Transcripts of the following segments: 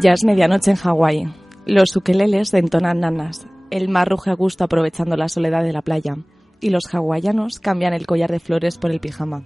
Ya es medianoche en Hawái. Los ukeleles entonan nanas. El mar ruge a gusto aprovechando la soledad de la playa. Y los hawaianos cambian el collar de flores por el pijama.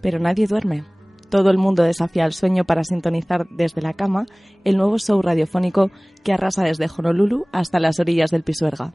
Pero nadie duerme. Todo el mundo desafía el sueño para sintonizar desde la cama el nuevo show radiofónico que arrasa desde Honolulu hasta las orillas del Pisuerga.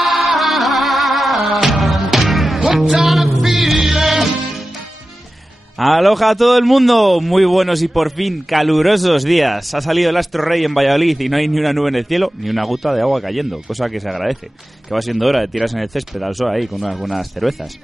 Aloha a todo el mundo, muy buenos y por fin calurosos días. Ha salido el astro rey en Valladolid y no hay ni una nube en el cielo, ni una gota de agua cayendo, cosa que se agradece. Que va siendo hora de tirarse en el césped al sol ahí con unas buenas cervezas.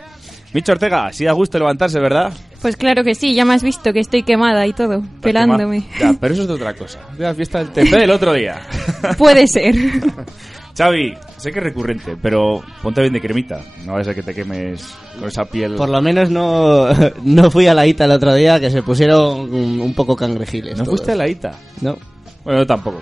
Micho Ortega, sí da gusto levantarse, ¿verdad? Pues claro que sí, ya me has visto que estoy quemada y todo, pelándome. Ya, pero eso es de otra cosa. De la fiesta del TP del otro día. Puede ser. Xavi, sé que es recurrente, pero ponte bien de cremita. No vaya a ser que te quemes con esa piel. Por lo menos no, no fui a la ITA el otro día, que se pusieron un, un poco cangrejiles. ¿No todos. fuiste a la ITA? No. Bueno, yo tampoco.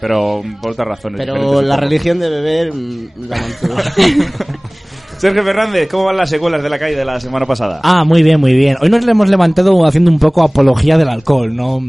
Pero por otras razones. Pero la religión de beber mm, la mantuve. Sergio Fernández, ¿cómo van las secuelas de la calle de la semana pasada? Ah, muy bien, muy bien. Hoy nos le hemos levantado haciendo un poco apología del alcohol, ¿no?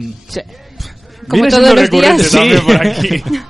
Como Viene todos los recurrente días. también por aquí.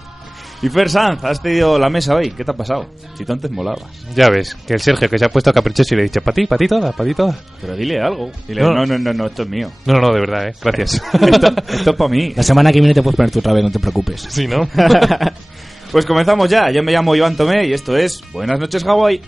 Y Fer Sanz, has pedido la mesa hoy. ¿Qué te ha pasado? Si tú antes molabas. Ya ves, que el Sergio que se ha puesto caprichoso y le he dicho, para ti, para ti toda, para ti toda. Pero dile algo. Dile, No. no, no, no, no, esto es mío. No, no, no, de verdad, eh. Gracias. Esto, esto es para mí. La semana que viene te puedes poner tu otra vez, no te preocupes. sí, ¿no? Pues comenzamos ya. Yo me llamo Iván Tomé y esto es Buenas noches, Hawái.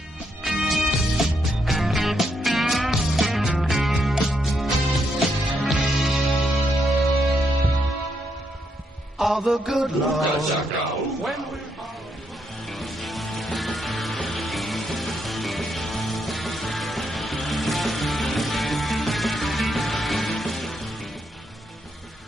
All the good love.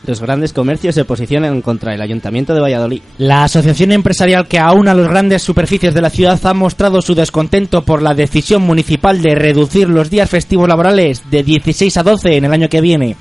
Los grandes comercios se posicionan contra el Ayuntamiento de Valladolid. La asociación empresarial que aúna las grandes superficies de la ciudad ha mostrado su descontento por la decisión municipal de reducir los días festivos laborales de 16 a 12 en el año que viene.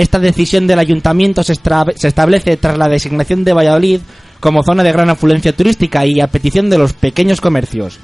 Esta decisión del ayuntamiento se, estra- se establece tras la designación de Valladolid como zona de gran afluencia turística y a petición de los pequeños comercios.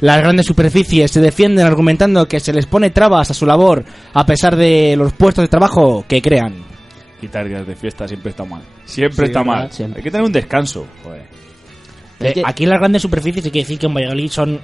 Las grandes superficies se defienden argumentando que se les pone trabas a su labor a pesar de los puestos de trabajo que crean. Quitar días de fiesta siempre está mal. Siempre Sí, está ¿verdad? mal. Siempre. Hay que tener un descanso. Joder. Eh, Aquí las grandes superficies hay que decir que en Valladolid son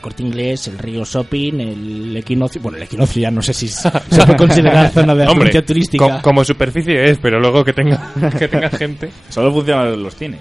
Corte Inglés, el Río Shopping, el Equinoccio. Bueno, el Equinoccio ya no sé si se puede considerar zona de Hombre, afluencia turística. co- como superficie es, pero luego que tenga, que tenga gente. Solo funcionan los cines.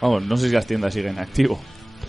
Vamos, no sé si las tiendas siguen en activo.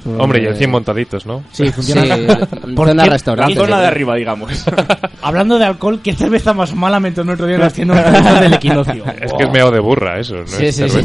Hombre, y el 100 montaditos, ¿no? Sí, funciona. Sí, ¿Por zona restaurante. zona de arriba, digamos. Hablando de alcohol, ¿qué cerveza más mala me tomé otro día en las del Equinoccio? Es que es meo de burra eso, ¿no? Sí, es sí, sí.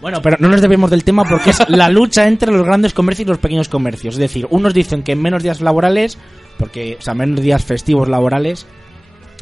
Bueno, pero no nos debemos del tema porque es la lucha entre los grandes comercios y los pequeños comercios. Es decir, unos dicen que menos días laborales, porque, o sea, menos días festivos laborales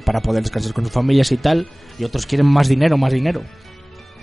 para poder descansar con sus familias y tal, y otros quieren más dinero, más dinero.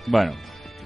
bueno,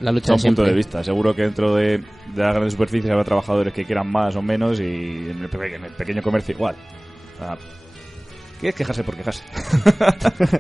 La lucha de siempre. de vista. Seguro que dentro de, de las grandes superficies habrá trabajadores que quieran más o menos y en el, pe- en el pequeño comercio igual. Sea, ¿Quieres quejarse por quejarse?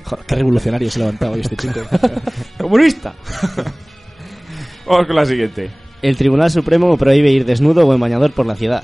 Joder, qué revolucionario se levantaba hoy este chico. ¡Comunista! Vamos con la siguiente. El Tribunal Supremo prohíbe ir desnudo o en bañador por la ciudad.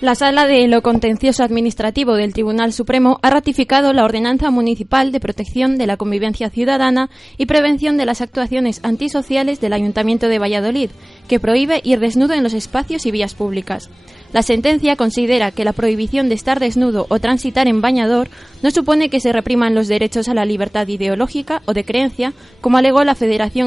La Sala de lo Contencioso Administrativo del Tribunal Supremo ha ratificado la Ordenanza Municipal de Protección de la Convivencia Ciudadana y Prevención de las Actuaciones Antisociales del Ayuntamiento de Valladolid, que prohíbe ir desnudo en los espacios y vías públicas. La sentencia considera que la prohibición de estar desnudo o transitar en bañador no supone que se repriman los derechos a la libertad ideológica o de creencia, como alegó la Federación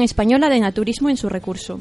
Española de Naturismo en su recurso.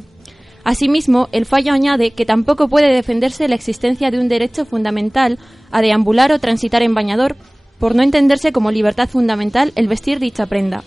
Asimismo, el fallo añade que tampoco puede defenderse la existencia de un derecho fundamental a deambular o transitar en bañador por no entenderse como libertad fundamental el vestir dicha prenda.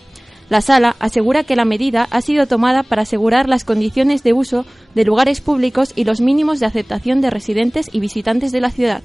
La sala asegura que la medida ha sido tomada para asegurar las condiciones de uso de lugares públicos y los mínimos de aceptación de residentes y visitantes de la ciudad.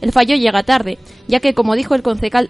El fallo llega tarde, ya que, como dijo el concejal,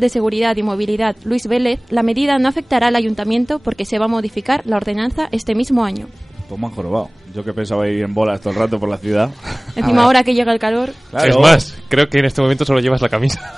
de Seguridad y Movilidad, Luis Vélez, la medida no afectará al ayuntamiento porque se va a modificar la ordenanza este mismo año. Pues me han jorobado. Yo que pensaba ir en bolas todo el rato por la ciudad. Encima, ahora que llega el calor, Claro. Es más, creo que en este momento solo llevas la camisa.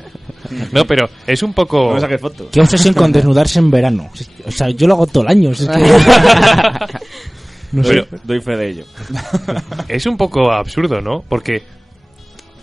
no, pero es un poco... No me saques fotos. Qué obsesión con desnudarse en verano. O sea, yo lo hago todo el año. es que- No sé. Doy, doy fe de ello. Es un poco absurdo, ¿no? Porque...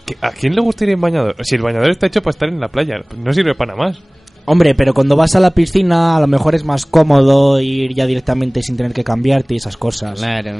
¿que- ¿A quién le gusta ir en bañador? Si el bañador está hecho para estar en la playa, no sirve para nada más. Hombre, pero cuando vas a la piscina a lo mejor es más cómodo ir ya directamente sin tener que cambiarte y esas cosas. Claro.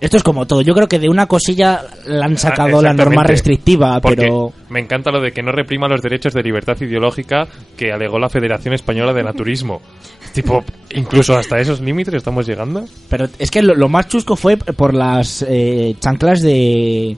Esto es como todo. Yo creo que de una cosilla la han sacado Ah, la norma restrictiva, Porque pero... me encanta lo de que no reprima los derechos de libertad ideológica que alegó la Federación Española de Naturismo. tipo, incluso hasta esos límites estamos llegando. Pero es que lo, lo más chusco fue por las eh, chanclas de...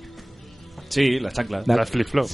Sí, las chanclas. La- Las flip-flop.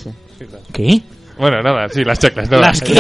¿Qué? Bueno, nada, sí, las chaclas. nada. ¿Las qué?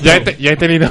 ya, he te- ya he tenido...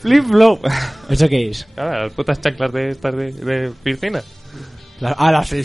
Flip flop. ¿Eso qué es? Nada, las putas chanclas de estas de, de piscina. La- ah, las de...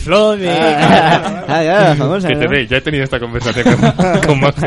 Ah, famosa, Que ¿no? ya he tenido esta conversación con, con Max.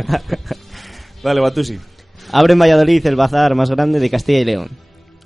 Dale, Batusi. Abre en Valladolid el bazar más grande de Castilla y León.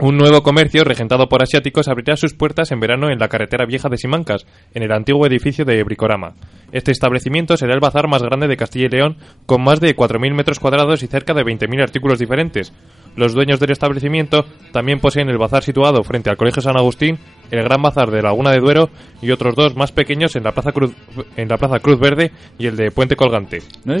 Un nuevo comercio regentado por asiáticos abrirá sus puertas en verano en la carretera vieja de Simancas, en el antiguo edificio de Bricorama. Este establecimiento será el bazar más grande de Castilla y León, con más de 4.000 metros cuadrados y cerca de 20.000 artículos diferentes. Los dueños del establecimiento también poseen el bazar situado frente al Colegio San Agustín, el Gran Bazar de Laguna de Duero y otros dos más pequeños en la Plaza Cruz, en la Plaza Cruz Verde y el de Puente Colgante. No sé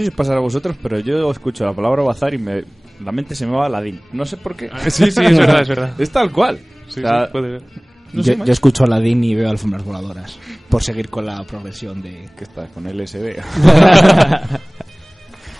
si os pasará a vosotros, pero yo escucho la palabra bazar y me, la mente se me va a Aladín. No sé por qué. Sí, sí, es verdad, es verdad. Es tal cual. Sí, O sea, sí, puede ser. no sé yo, escucho a Aladdin y veo alfombras voladoras. Por seguir con la progresión de... Que está con LSD.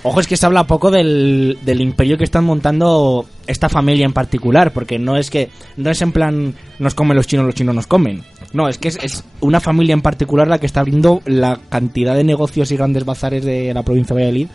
Ojo, es que se habla poco del, del imperio que están montando esta familia en particular, porque no es que no es en plan nos comen los chinos, los chinos nos comen. No, es que es, es una familia en particular la que está abriendo la cantidad de negocios y grandes bazares de la provincia de Valladolid,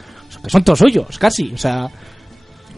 que son todos suyos, casi. O sea,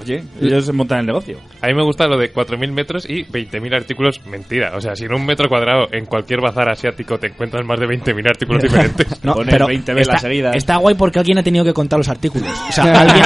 Oye, ellos se montan el negocio. A mí me gusta lo de 4.000 metros y 20.000 artículos. Mentira. O sea, si en un metro cuadrado en cualquier bazar asiático te encuentras más de 20.000 artículos diferentes. no, Poner pero 20 velas está, seguidas. está guay porque alguien ha tenido que contar los artículos. O sea, alguien,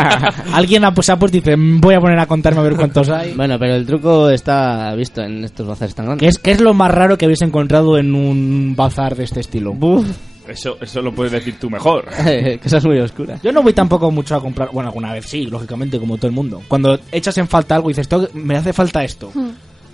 alguien ha, pues, ha pues dice, voy a poner a contarme a ver cuántos hay. Bueno, pero el truco está visto en estos bazares tan ¿Qué grandes. es, ¿Qué es lo más raro que habéis encontrado en un bazar de este estilo? Buf, Eso, eso lo puedes decir tú mejor. cosas muy oscuras. Yo no voy tampoco mucho a comprar. Bueno, alguna vez sí, lógicamente, como todo el mundo. Cuando echas en falta algo y dices, "Tengo que- me hace falta esto.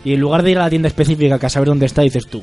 Y en lugar de ir a la tienda específica que a saber dónde está, dices tú,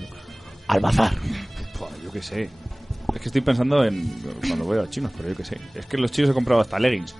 al bazar. Joder, yo qué sé. Es que estoy pensando en cuando veo a chinos, pero yo qué sé. Es que los chinos he comprado hasta leggings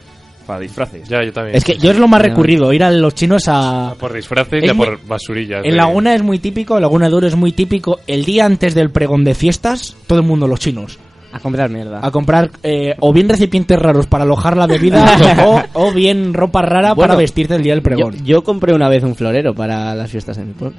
para disfraces. ya, yo también. Es que yo es lo más recurrido, ir a los chinos a. Por disfraces Es y a muy- por basurillas. En de- Laguna es muy típico, en Laguna de Oro es muy típico. El día antes del pregón de fiestas, todo el mundo, los chinos, A comprar mierda. a comprar eh, o bien recipientes raros para alojar la bebida o, o bien ropa rara para vestirte el día del pregón. yo compré una vez un florero para las fiestas de mi pueblo.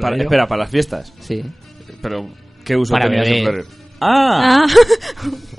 Para- espera, para las fiestas. Sí. Pero, ¿qué uso Para tenía ese florero? ¡Ah! Ah,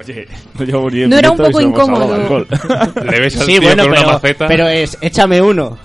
Oye, no llevo ni No era un poco incómodo. Le ves al Sí, tío bueno, con pero, una maceta. pero es, échame uno.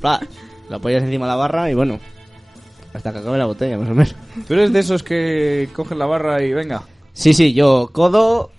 Pa, lo apoyas encima de la barra y bueno, hasta que acabe la botella, más o menos. ¿Tú eres de esos que cogen la barra y venga, Sí, sí, yo codo,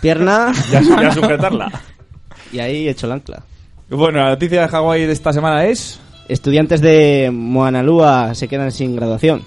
pierna ya, ya sujetarla? y ahí echo el ancla. Bueno, la noticia de Hawái de esta semana es... Estudiantes de Moanalua se quedan sin graduación.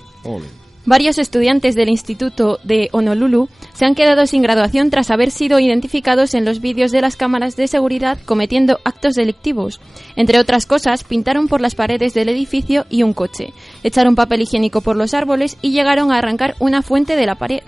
Varios estudiantes del Instituto de Honolulu se han quedado sin graduación tras haber sido identificados en los vídeos de las cámaras de seguridad cometiendo actos delictivos. Entre otras cosas, pintaron por las paredes del edificio y un coche, echaron papel higiénico por los árboles y llegaron a arrancar una fuente de la pared.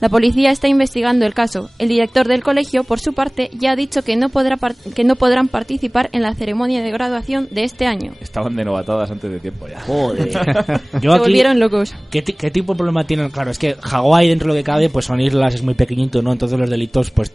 La policía está investigando el caso. El director del colegio, por su parte, ya ha dicho que no, podrá par- que no podrán participar en la ceremonia de graduación de este año. Estaban de novatadas antes de tiempo ya. Joder. Yo Se aquí- volvieron locos. ¿Qué, qué tipo de problema tienen? Claro, es que Hawái, dentro de lo que cabe, pues son islas, es muy pequeñito, ¿no? Entonces los delitos, pues,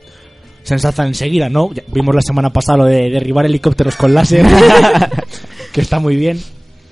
se ensalzan enseguida, ¿no? Ya vimos la semana pasada lo de derribar helicópteros con láser, que está muy bien.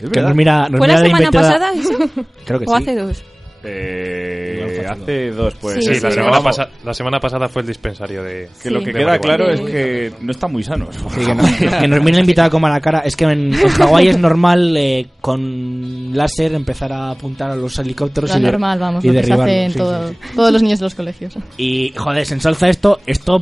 Que verdad. nos mira, nos ¿Fue mira la semana inventiva- pasada eso? Creo que ¿O sí. hace dos? Eh, Hace dos, pues. Sí, Sí, sí, la, sí. semana pasa- la semana pasada fue el dispensario de... Que Sí. lo que de queda claro es que no están muy sanos. Sí, que, no- que nos mira invitada como a la cara. Es que en, en Hawái es normal eh, con láser empezar a apuntar a los helicópteros Lo y, normal, vamos, y lo que se derribarlos. hace en Sí, todo- sí, sí. todos los niños de los colegios. Y joder, se ensalza esto. Esto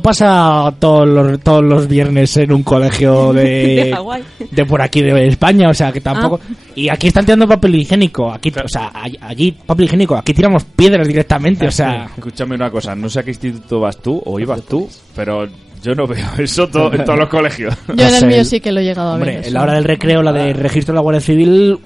pasa todos los, todos los viernes en un colegio de, De Hawái. de por aquí de España. O sea, que tampoco. Y aquí están tirando papel higiénico. Aquí, o sea, all- allí papel higiénico. Aquí tiramos piedras directamente. O sea, Escúchame una cosa, no sé a qué instituto vas tú o ibas tú, pero yo no veo eso to- en todos los colegios. Yo en el mío sí que lo he llegado a ver. hombre, en eso. la hora del recreo, la de registro de la Guardia Civil,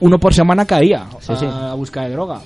uno por semana caía a, a busca de droga.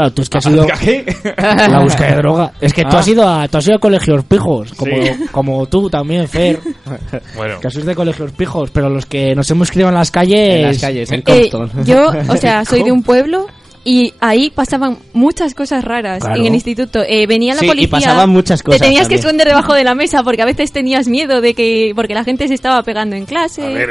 Claro, tú es que has ido. ¿Qué? La búsqueda de droga. Es que tú Ah. has ido a, tú has ido a colegios pijos, como, Sí. como tú también, Fer. Bueno, Que sois de colegios pijos, pero los que nos hemos criado en las calles. En las calles, en Eh, Compton. yo, o sea, soy de un pueblo y ahí pasaban muchas cosas raras Claro. en el instituto. Eh, venía la Sí, y policía. pasaban muchas cosas Te tenías que esconder debajo de la mesa porque a veces tenías miedo de que porque la gente se estaba pegando en clase. a ver,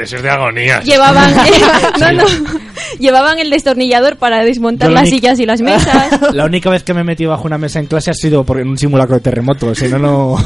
eso es de agonía. Llevaban, no, no, llevaban el destornillador para desmontar las sillas y las mesas. La única vez que me he metido bajo una mesa en clase ha sido por en un simulacro de terremoto, si no, no.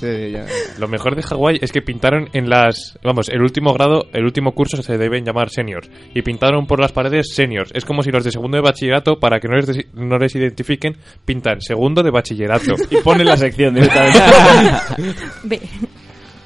Sí, ya. Lo mejor de Hawái es que pintaron en las... Vamos, el último grado, el último curso se deben llamar seniors. Y pintaron por las paredes seniors. Es como si los de segundo de bachillerato, para que no les, no les identifiquen, pintan segundo de bachillerato. Y pone la sección directamente.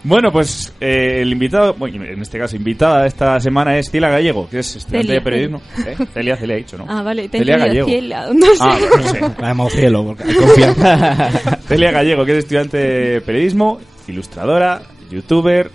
Bueno, pues eh, el invitado, bueno, en este caso, invitada esta semana es Cila Gallego, que es estudiante Celia. de periodismo. ¿Eh? Celia, Celia ha dicho, ¿no? Ah, vale, te Celia entendí, Gallego. Ciela, no sé. Ah, no sé. La cielo, porque hay confianza. Celia Gallego, que es estudiante de periodismo, ilustradora, youtuber.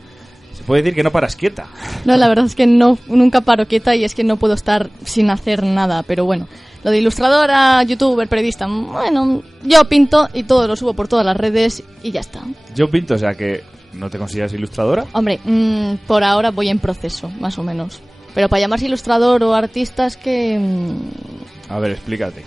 Puede decir que no paras quieta. No, la verdad es que no, nunca paro quieta y es que no puedo estar sin hacer nada, pero bueno. Lo de ilustradora, youtuber, periodista, bueno, yo pinto y todo lo subo por todas las redes y ya está. Yo pinto, o sea que no te consideras ilustradora. Hombre, mm, por ahora voy en proceso, más o menos. Pero para llamarse ilustrador o artista es que... mm, A ver, explícate.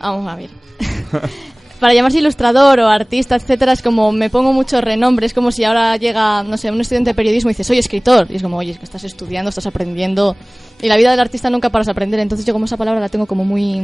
Vamos a ver. Para llamarse ilustrador o artista, etcétera, es como me pongo mucho renombre. Es como si ahora llega, no sé, un estudiante de periodismo y dice, soy escritor. Y es como, oye, es que estás estudiando, estás aprendiendo. Y la vida del artista nunca paras de aprender. Entonces yo como esa palabra la tengo como muy...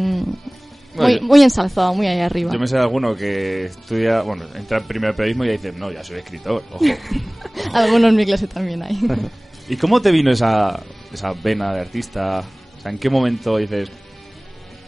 Muy, muy ensalzada, muy ahí arriba. Yo me sé de alguno que estudia, bueno, entra en primer periodismo y ya dice, no, ya soy escritor, ojo. Algunos en mi clase también hay. ¿Y cómo te vino esa, esa vena de artista? O sea, ¿en qué momento dices,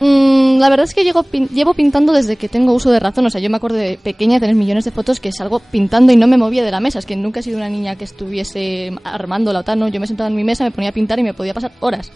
Mm, la verdad es que llego pin- llevo pintando desde que tengo uso de razón. O sea, yo me acuerdo de pequeña de tener millones de fotos que salgo pintando y no me movía de la mesa. Es que nunca he sido una niña que estuviese armando la no Yo me sentaba en mi mesa, me ponía a pintar y me podía pasar horas.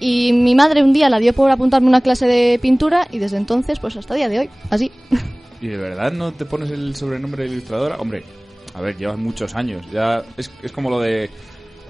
Y mi madre un día la dio por apuntarme una clase de pintura y desde entonces, pues hasta el día de hoy, así. ¿y de verdad no te pones el sobrenombre de ilustradora? Hombre, a ver, llevas muchos años. Ya es, es como lo de.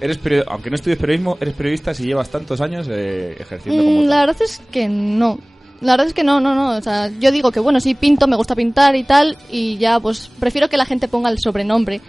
Eres perio- aunque no estudies periodismo, eres periodista si llevas tantos años eh, ejerciendo como Mm, tal. la verdad es que no. La verdad es que no, no, no. O sea, yo digo que bueno, sí pinto, me gusta pintar y tal, y ya pues prefiero que la gente ponga el sobrenombre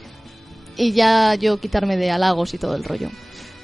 y ya yo quitarme de halagos y todo el rollo.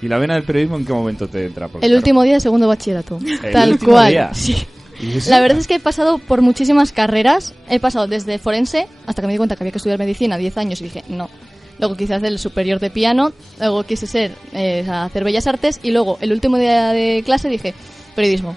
¿Y la vena del periodismo en qué momento te entra? Porque, El claro, último día de segundo bachillerato. ¿El Tal último cual. día? Sí. La verdad es que he pasado por muchísimas carreras. He pasado desde forense hasta que me di cuenta que había que estudiar medicina 10 años y dije, no. Luego quise hacer el superior de piano, luego quise ser eh, hacer bellas artes y luego el último día de clase dije periodismo.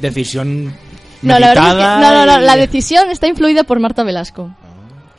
Decisión. No, la verdad es que no, no, no, la decisión está influida por Marta Velasco.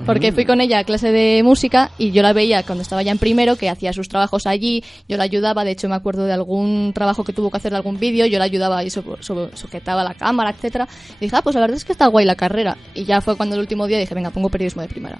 Porque fui con ella a clase de música y yo la veía cuando estaba ya en primero, que hacía sus trabajos allí, yo la ayudaba, de hecho me acuerdo de algún trabajo que tuvo que hacer de algún vídeo, yo la ayudaba y su- su- sujetaba la cámara, etcétera Y dije, ah, pues la verdad es que está guay la carrera. Y ya fue cuando el último día dije, venga, pongo periodismo de primera.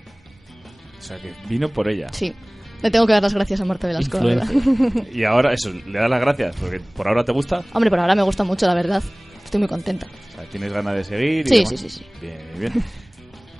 O sea, que vino por ella. Sí, le tengo que dar las gracias a Marta Velasco, la verdad. Y ahora, eso, le das las gracias, porque por ahora te gusta. Hombre, por ahora me gusta mucho, la verdad. Estoy muy contenta. O sea, tienes ganas de seguir. y Sí, demás. sí, sí, sí. Bien, bien.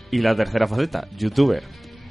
Y la tercera faceta, youtuber.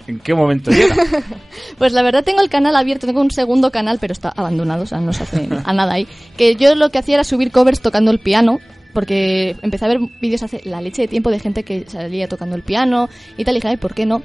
¿En qué momento llega? Pues la verdad tengo el canal abierto, tengo un segundo canal, pero está abandonado, o sea, no se hace a nada ahí. Que yo lo que hacía era subir covers tocando el piano porque empecé a ver vídeos hace la leche de tiempo de gente que salía tocando el piano y tal, y dije, ay, ¿por qué no?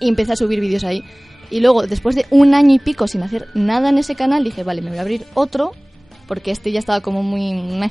Y empecé a subir vídeos ahí. Y luego, después de un año y pico sin hacer nada en ese canal, dije, vale, me voy a abrir otro, porque este ya estaba como muy...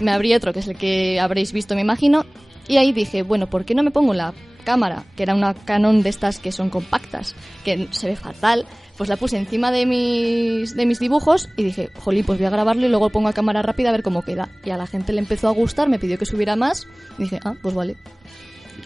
Me abrí otro, que es el que habréis visto, me imagino, y ahí dije, bueno, ¿por qué no me pongo la cámara, que era una Canon de estas que son compactas, que se ve fatal? Pues la puse encima de mis, de mis dibujos y dije, jolín, pues voy a grabarlo y luego pongo a cámara rápida a ver cómo queda. Y a la gente le empezó a gustar, me pidió que subiera más y dije, ah, pues vale.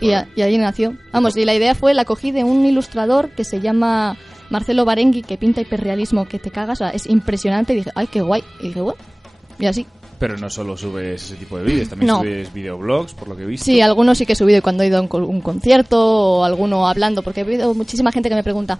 Y, a- y ahí nació. Vamos, y la idea fue, la cogí de un ilustrador que se llama Marcelo Barengui, que pinta hiperrealismo que te cagas, o sea, es impresionante. Y dije, ay, qué guay. Y dije, bueno, y así. Pero no solo subes ese tipo de vídeos, también No. subes videoblogs, por lo que he visto. Sí, algunos sí que he subido cuando he ido a un, un concierto o alguno hablando, porque he habido muchísima gente que me pregunta,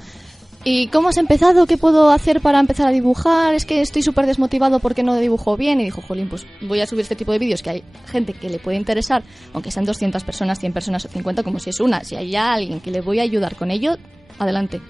¿y cómo has empezado? ¿Qué puedo hacer para empezar a dibujar? Es que estoy súper desmotivado porque no dibujo bien. Y dijo, jolín, pues voy a subir este tipo de vídeos que hay gente que le puede interesar, aunque sean 200 personas, 100 personas o 50, como si es una. Si hay alguien que le voy a ayudar con ello, adelante.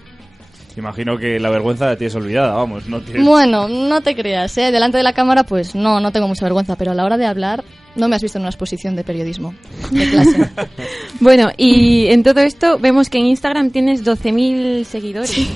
Imagino que la vergüenza la tienes olvidada, vamos, no tienes... Bueno, no te creas, ¿eh? Delante de la cámara, pues no, no tengo mucha vergüenza, pero a la hora de hablar, no me has visto en una exposición de periodismo de clase. Bueno, y en todo esto vemos que en Instagram tienes 12.000 seguidores.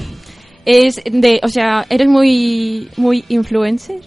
Es de, o sea, eres muy muy influencer.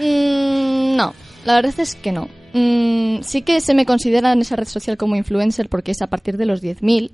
Mm, no, la verdad es que no. Mm, sí que se me considera en esa red social como influencer porque es a partir de los 10.000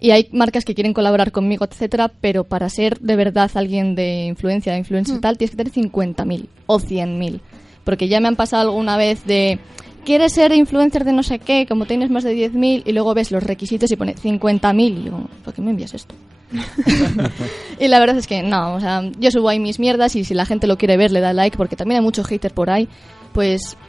y hay marcas que quieren colaborar conmigo, etcétera, pero para ser de verdad alguien de influencia, de influencer tal, tienes que tener 50.000 o 100.000. Porque ya me han pasado alguna vez de quieres ser influencer de no sé qué, como tienes más de 10.000 y luego ves los requisitos y pone 50.000 y digo, ¿por qué me envías esto? y la verdad es que no, o sea, yo subo ahí mis mierdas y si la gente lo quiere ver le da like porque también hay mucho hater por ahí, pues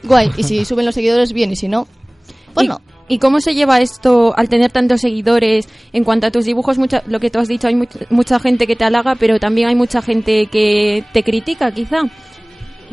guay. Y si suben los seguidores bien y si no, pues ¿Y, no. ¿Y cómo se lleva esto al tener tantos seguidores? En cuanto a tus dibujos, mucha, lo que tú has dicho, hay much- mucha gente que te halaga, pero también hay mucha gente que te critica, quizá.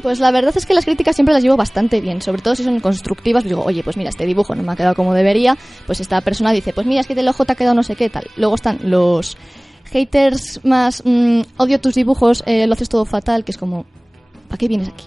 Pues la verdad es que las críticas siempre las llevo bastante bien, sobre todo si son constructivas. Digo, oye, pues mira, este dibujo no me ha quedado como debería. Pues esta persona dice, pues mira, es que del ojo te ha quedado no sé qué tal. Luego están los haters más, mm, odio tus dibujos, eh, lo haces todo fatal, que es como, ¿para qué vienes aquí?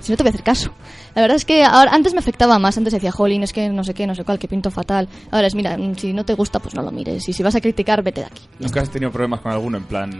Si no te voy a hacer caso. La verdad es que ahora, antes me afectaba más. Antes decía, jolín, es que no sé qué, no sé cuál, que pinto fatal. Ahora es, mira, mm, si no te gusta, pues no lo mires. Y si vas a criticar, vete de aquí. ¿Nunca has tenido problemas con alguno? En plan,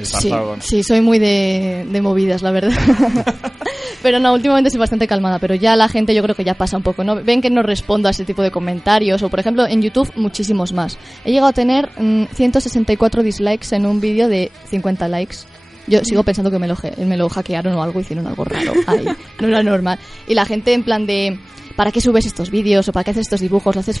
estás Sí, con- sí, soy muy de, de movidas, la verdad. pero no, últimamente soy bastante calmada, pero ya la gente yo creo que ya pasa un poco, ¿no? Ven que no respondo a ese tipo de comentarios, o por ejemplo en YouTube muchísimos más. He llegado a tener mm, 164 dislikes en un vídeo de 50 likes. Yo sigo pensando que me lo, me lo hackearon o algo, hicieron algo raro. Ahí, no era normal. Y la gente en plan de, ¿para qué subes estos vídeos? ¿O para qué haces estos dibujos? Lo haces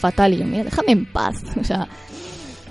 fatal. Y yo, mira, déjame en paz. O sea,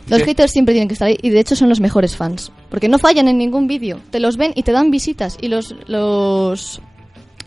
los Sí. haters siempre tienen que estar ahí y de hecho son los mejores fans. Porque no fallan en ningún vídeo. Te los ven y te dan visitas. Y los, los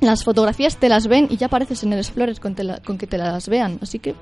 las fotografías te las ven y ya apareces en el Explorer con, la- con que te las vean. Así que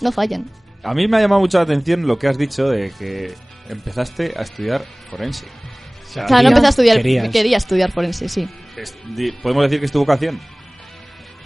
no fallan. A mí me ha llamado mucho la atención lo que has dicho de que empezaste a estudiar forense. O sea, O sea, no empecé a estudiar, Querías. quería estudiar forense, sí. ¿Podemos decir que es tu vocación?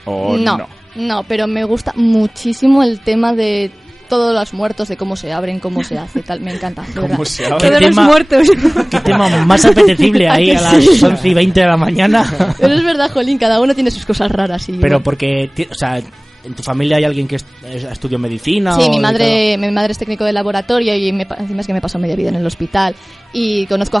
¿O no? no, no, pero me gusta muchísimo el tema de todos los muertos, de cómo se abren, cómo se hace, tal. Me encanta. ¿Cómo se abre? Todos los tema- muertos. Qué tema más apetecible ¿A ahí a las sí? 11 y 20 de la mañana. Pero es verdad, Jolín, cada uno tiene sus cosas raras. Y Pero porque, o sea, ¿en tu familia hay alguien que est- es- estudió medicina? Sí, o mi madre, mi madre es técnico de laboratorio y me encima es que me pasó media vida en el hospital. Y conozco a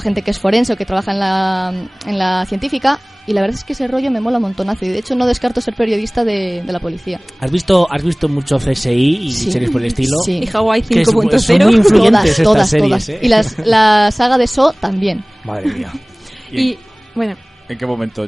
gente que es forense o que trabaja en la, en la científica. Y la verdad es que ese rollo me mola un montonazo. Y de hecho no descarto ser periodista de, de la policía. ¿Has visto, ¿Has visto mucho CSI y Sí. series por el estilo? Sí. Y Hawaii Que es- son muy 5.0. influyentes Todas, estas todas, series, todas. ¿eh? Y las, la saga de So también. Madre mía. Y bueno, ¿En qué momento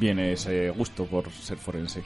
viene ese gusto por ser forense?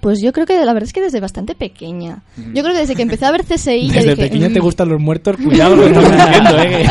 Pues yo creo que la verdad es que desde bastante pequeña. Yo creo que desde que empecé a ver CSI ya Desde dije... pequeña te "Mm". gustan los muertos, cuidado lo que estás diciendo, ¿eh?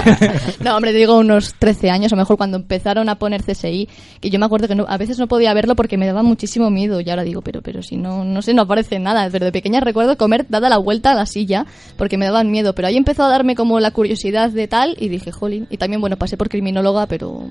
No, hombre, te digo unos 13 años, o mejor cuando empezaron a poner CSI, que yo me acuerdo que no- a veces no podía verlo porque me daba muchísimo miedo. Y ahora digo, pero, pero si no, no sé, no aparece nada. Pero de pequeña recuerdo comer dada la vuelta a la silla porque me daban miedo. Pero ahí empezó a darme como la curiosidad de tal y dije, jolín. Y también, bueno, pasé por criminóloga, pero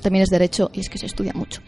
también es derecho y es que se estudia mucho.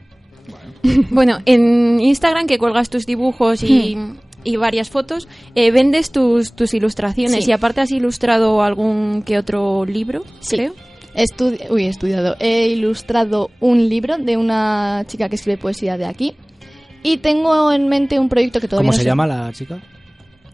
bueno, en Instagram que cuelgas tus dibujos y, y varias fotos, eh, vendes tus, tus ilustraciones Sí. y aparte has ilustrado algún que otro libro, Sí. creo. Uy, he estudiado. He ilustrado un libro de una chica que escribe poesía de aquí. Y tengo en mente un proyecto que todavía ¿Cómo no se sé- llama la chica?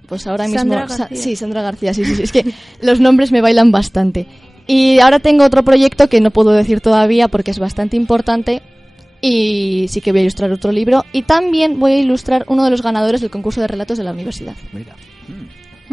Pues ahora mismo... Sandra Sa- García. sí, Sandra García, sí, sí, sí. Es que los nombres me bailan bastante. Y ahora tengo otro proyecto que no puedo decir todavía porque es bastante importante. Y sí que voy a ilustrar otro libro. Y también voy a ilustrar uno de los ganadores del concurso de relatos de la universidad. Mira.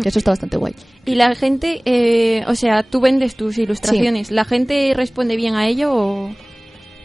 Eso está bastante guay. Y la gente, eh, o sea, tú vendes tus ilustraciones. ¿La gente responde bien a ello o...?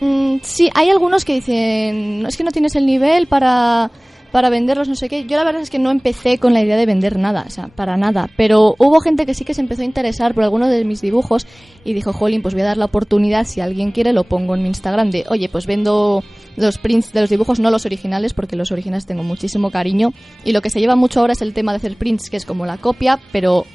Mm, sí, hay algunos que dicen, "No, es que no tienes el nivel para, para venderlos, no sé qué. Yo la verdad es que no empecé con la idea de vender nada, o sea, para nada. Pero hubo gente que sí que se empezó a interesar por algunos de mis dibujos y dijo, jolín, pues voy a dar la oportunidad, si alguien quiere lo pongo en mi Instagram de, oye, pues vendo los prints de los dibujos, no los originales, porque los originales tengo muchísimo cariño. Y lo que se lleva mucho ahora es el tema de hacer prints, que es como la copia, pero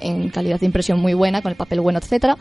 en calidad de impresión muy buena, con el papel bueno, etcétera.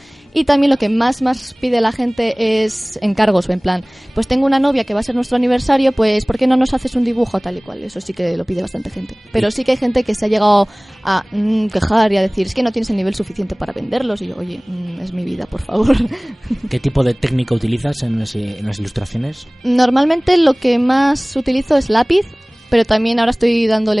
Y también lo que más más pide la gente es encargos, en plan, pues tengo una novia que va a ser nuestro aniversario, pues ¿por qué no nos haces un dibujo tal y cual? Eso sí que lo pide bastante gente. Pero sí que hay gente que se ha llegado a mm, quejar y a decir, es que no tienes el nivel suficiente para venderlos. Y yo, oye, mm, es mi vida, por favor. ¿Qué tipo de técnica utilizas en, ese- en las ilustraciones? Normalmente lo que más utilizo es lápiz, pero también ahora estoy dándole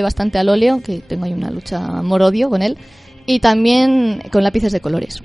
bastante al óleo, que tengo ahí una lucha amor-odio con él, y también con lápices de colores.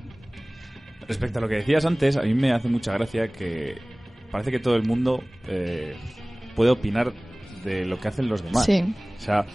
Respecto a lo que decías antes, a mí me hace mucha gracia que parece que todo el mundo eh, puede opinar de lo que hacen los demás. Sí. O sea,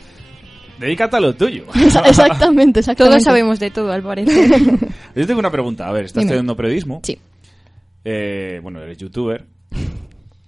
dedícate a lo tuyo. exactamente, exactamente. Todos sabemos de todo, al parecer. Yo tengo una pregunta. A ver, estás Dime. estudiando periodismo. Sí. Eh, bueno, eres youtuber.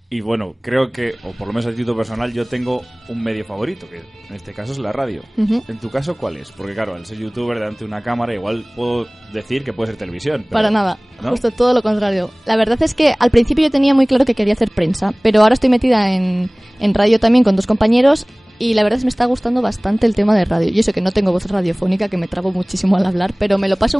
Y bueno, creo que, o por lo menos a título personal, yo tengo un medio favorito, que en este caso es la radio. En tu caso, ¿cuál es? Porque claro, al ser youtuber delante de una cámara, igual puedo decir que puede ser televisión. pero- Para nada, ¿no? justo todo lo contrario. La verdad es que al principio yo tenía muy claro que quería hacer prensa, pero ahora estoy metida en, en radio también con dos compañeros y la verdad es que me está gustando bastante el tema de radio. Yo sé que no tengo voz radiofónica, que me trabo muchísimo al hablar, pero me lo paso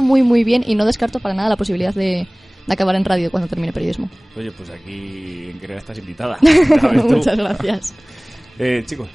muy muy bien y no descarto para nada la posibilidad de acabar en radio cuando termine periodismo. Oye, pues aquí en Crea estás invitada. Muchas gracias. Eh, chicos.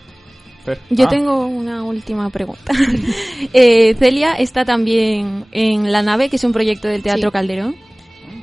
Fer. Yo Ah, tengo una última pregunta. Eh, Celia está también en La Nave, que es un proyecto del Teatro Sí. Calderón.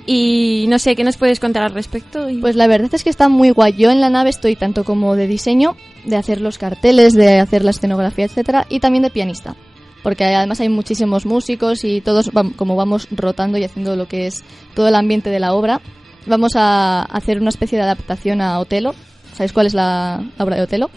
Y no sé, ¿qué nos puedes contar al respecto? Y- Pues la verdad es que está muy guay. Yo en la nave estoy tanto como de diseño, de hacer los carteles, de hacer la escenografía, etcétera, y también de pianista. Porque además hay muchísimos músicos y todos, como vamos rotando y haciendo lo que es todo el ambiente de la obra, vamos a hacer una especie de adaptación a Otelo. ¿Sabéis cuál es la la obra de Otelo?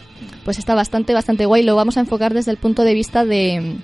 Pues está bastante, bastante guay. Lo vamos a enfocar desde el punto de vista de,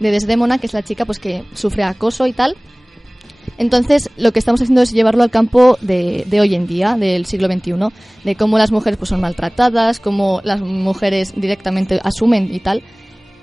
de Desdémona, que es la chica pues que sufre acoso y tal. Entonces, lo que estamos haciendo es llevarlo al campo de, de hoy en día, del siglo XXI, de cómo las mujeres pues, son maltratadas, cómo las mujeres directamente asumen y tal.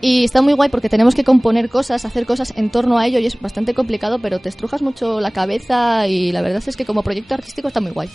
Y está muy guay porque tenemos que componer cosas, hacer cosas en torno a ello y es bastante complicado, pero te estrujas mucho la cabeza y la verdad es que como proyecto artístico está muy guay.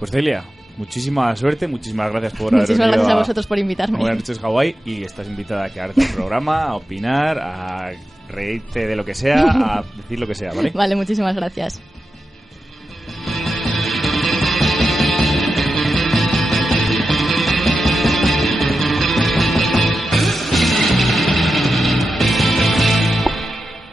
Pues Celia, muchísima suerte, muchísimas gracias por haber Muchísimas gracias a vosotros por invitarme. Buenas noches Hawái y estás invitada a quedarte al programa, a opinar, a reírte de lo que sea, a decir lo que sea, ¿vale? Vale, muchísimas gracias.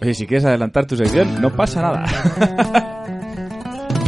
Oye, si quieres adelantar tu sección, no pasa nada.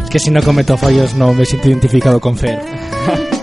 Es que si no cometo fallos no me siento identificado con Fer.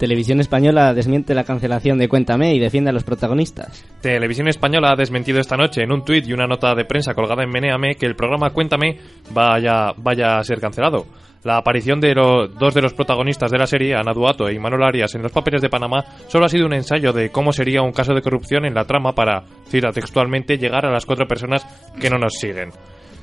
Televisión Española desmiente la cancelación de Cuéntame y defiende a los protagonistas. Televisión Española ha desmentido esta noche en un tuit y una nota de prensa colgada en Meneame que el programa Cuéntame vaya, vaya a ser cancelado. La aparición de los dos de los protagonistas de la serie, Ana Duato e Imanol Arias, en los papeles de Panamá, solo ha sido un ensayo de cómo sería un caso de corrupción en la trama para, cita textualmente, llegar a las cuatro personas que no nos siguen.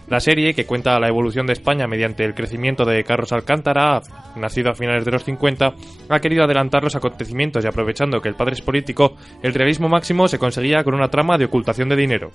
La serie, que cuenta la evolución de España mediante el crecimiento de Carlos Alcántara, nacido a finales de los 50, ha querido adelantar los acontecimientos y aprovechando que el padre es político, el realismo máximo se conseguía con una trama de ocultación de dinero.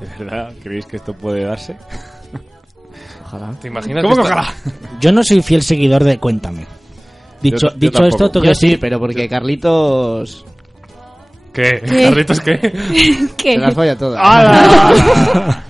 ¿De verdad creéis que esto puede darse? Ojalá. ¿Te imaginas? ¿Cómo que ojalá? Yo no soy fiel seguidor de Cuéntame. Dicho, Yo- yo dicho tampoco. esto, tengo que sí, pero porque Carlitos ¿Qué? ¿Qué? ¿Carlitos qué? ¿Qué? se las folla todas.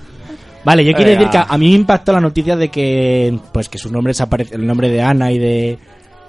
Vale, yo quiero decir que a mí me impactó la noticia de que pues que su nombre el nombre de Ana y de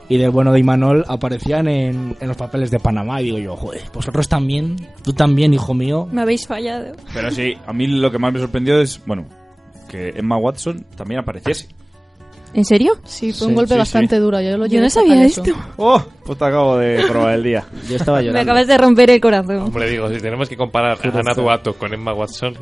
y del bueno de Imanol aparecían en, en los papeles de Panamá. Y digo yo, joder, vosotros también, tú también, hijo mío. Me habéis fallado. Pero sí, a mí lo que más me sorprendió es, bueno, que Emma Watson también apareciese. ¿En serio? Sí, fue Sí, un golpe sí, bastante sí. duro. Yo, lo Yo no sabía eso. esto. ¡Oh! Pues te acabo de probar el día. Yo estaba Me llorando. acabas de romper el corazón. Hombre, digo, si tenemos que comparar a Ana Duato con Emma Watson,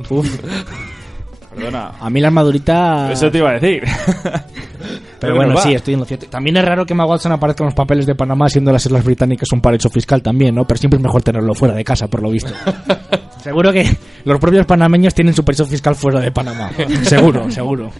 Perdona. A mí la armadurita... Eso te iba a decir. Pero bueno, sí, estoy en lo cierto. También es raro que Emma Watson aparezca en los papeles de Panamá, siendo las Islas Británicas un paraíso fiscal también, ¿no? Pero siempre es mejor tenerlo fuera de casa, por lo visto. seguro que los propios panameños tienen su paraíso fiscal fuera de Panamá. seguro, seguro.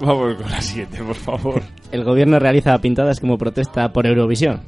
Vamos con la siguiente, por favor. El gobierno realiza pintadas como protesta por Eurovisión.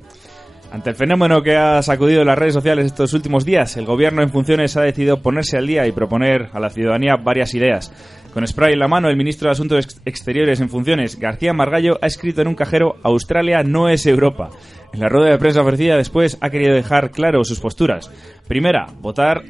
Ante el fenómeno que ha sacudido las redes sociales estos últimos días, el gobierno en funciones ha decidido ponerse al día y proponer a la ciudadanía varias ideas. Con spray en la mano, el ministro de Asuntos Ex- Exteriores en funciones, García Margallo, ha escrito en un cajero Australia no es Europa. En la rueda de prensa ofrecida después ha querido dejar claro sus posturas. Primera, votar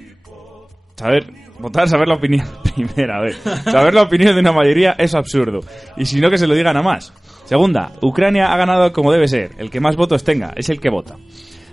saber votar saber la opinión primera a ver saber la opinión de una mayoría es absurdo y si no que se lo digan a más segunda Ucrania ha ganado como debe ser el que más votos tenga es el que vota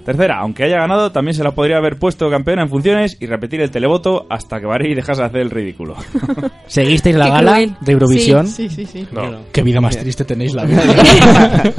tercera aunque haya ganado también se la podría haber puesto campeona en funciones y repetir el televoto hasta que Bahrein dejase de hacer el ridículo ¿Seguisteis la gala cruel. de Eurovisión? Sí, sí, sí. no. Qué vida más triste tenéis la vida.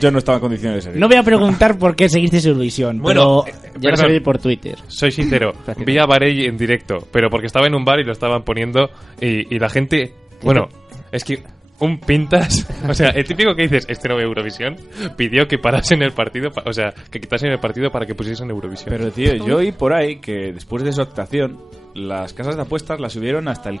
yo no estaba en condiciones de seguir no voy a preguntar por qué seguisteis Eurovisión, Bueno, pero... eh, Yo lo perdón, por Twitter. soy sincero, vi a Barey en directo, pero porque estaba en un bar y lo estaban poniendo y, y la gente, bueno, es que un pintas, o sea, el típico que dices, este no ve Eurovisión, pidió que parasen el partido, pa- o sea, que quitasen el partido para que pusiesen Eurovisión. pero tío yo oí por ahí que después de su actuación las casas de apuestas la subieron hasta el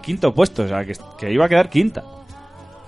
quinto puesto o sea que, que iba a quedar quinta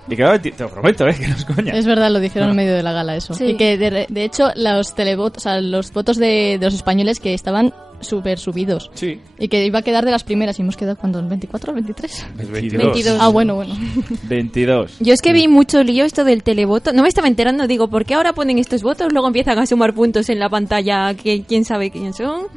y te lo prometo eh que no es coña Es verdad, lo dijeron en medio de la gala eso. Sí. Y que de, de hecho los televotos, o sea, los votos de, de los españoles que estaban súper subidos. sí Y que iba a quedar de las primeras. Y hemos quedado cuando en 24 o 23. El 22. Ah, bueno, bueno. 22. Yo es que vi mucho lío esto del televoto. No me estaba enterando, digo, ¿por qué ahora ponen estos votos? Luego empiezan a sumar puntos en la pantalla que quién sabe quién son.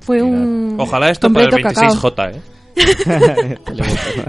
Fue un. Ojalá esto para el completo cacao. 26J, ¿eh?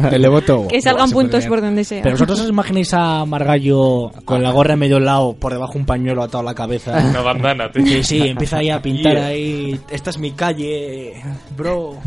Televoto. Que salgan puntos por donde sea. Pero vosotros os imagináis a Margallo con la gorra en medio lado, por debajo un pañuelo atado a la cabeza. Una bandana, tío. Sí, sí, empieza ahí a pintar Yeah. ahí. Esta es mi calle, bro.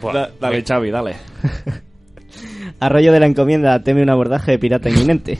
Buah, Da- dale, me- Xavi, dale. Arroyo de la encomienda teme un abordaje de pirata inminente.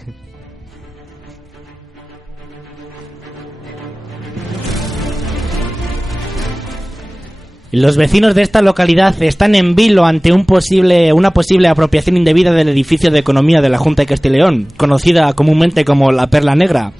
Los vecinos de esta localidad están en vilo ante un posible, una posible apropiación indebida del edificio de economía de la Junta de Castilla y León, conocida comúnmente como la Perla Negra.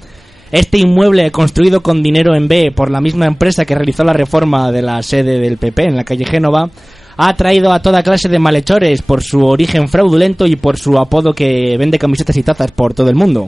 Este inmueble, construido con dinero en B por la misma empresa que realizó la reforma de la sede del PP en la calle Génova, ha atraído a toda clase de malhechores por su origen fraudulento y por su apodo que vende camisetas y tazas por todo el mundo.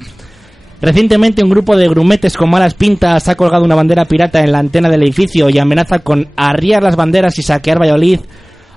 Recientemente un grupo de grumetes con malas pintas ha colgado una bandera pirata en la antena del edificio y amenaza con arriar las banderas y saquear Valladolid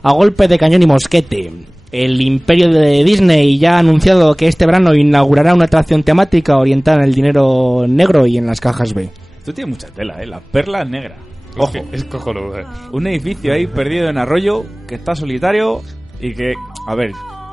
a golpe de cañón y mosquete. El imperio de Disney ya ha anunciado que este verano inaugurará una atracción temática orientada en el dinero negro y en las cajas B. Esto tiene mucha tela, ¿eh? La perla negra. Es Ojo, Es cojonudo, eh. un edificio ahí perdido en arroyo que está solitario y que, a ver,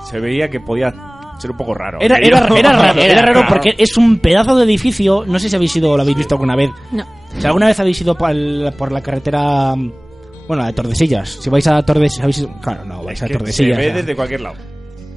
se veía que podía ser un poco raro. Era, era, era raro, era raro porque es un pedazo de edificio, no sé si habéis ido o lo habéis visto alguna vez. No. Si alguna vez habéis ido por, el- por la carretera, bueno, a Tordesillas, si vais a Tordesillas, habéis ido- claro, no, vais a que se Tordesillas. ve o sea. desde cualquier lado.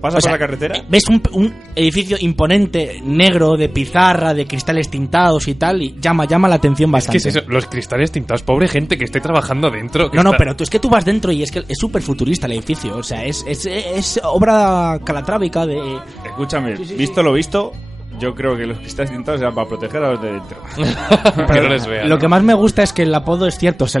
Pasa O por la carretera. Ves un, un edificio imponente, negro, de pizarra, de cristales tintados y tal, y llama, llama la atención ¿Qué bastante. es eso? Los cristales tintados, pobre gente que esté trabajando dentro. No, no, pero tú es que tú vas dentro y es que es súper futurista el edificio. O sea, es, es, es obra calatrábica de. Escúchame, Sí, sí, sí. visto lo visto, yo creo que los cristales tintados eran para proteger a los de dentro. que no les vean. Lo que más me gusta es que el apodo es cierto, se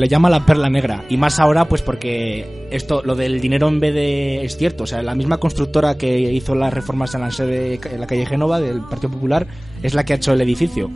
le llama la perla negra. Y más ahora, pues porque esto, lo del dinero en vez de. es cierto. O sea, la misma constructora que hizo las reformas en la sede en la calle Génova del Partido Popular es la que ha hecho el edificio.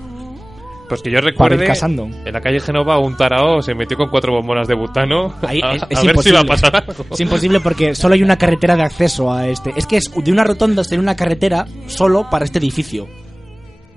Pues que yo recuerde, en la calle Genova un tarao se metió con cuatro bombonas de butano Ahí a, es, a es ver si imposible. va a pasar algo. Es imposible porque solo hay una carretera de acceso a este. Es que es de una rotonda sería una carretera solo para este edificio.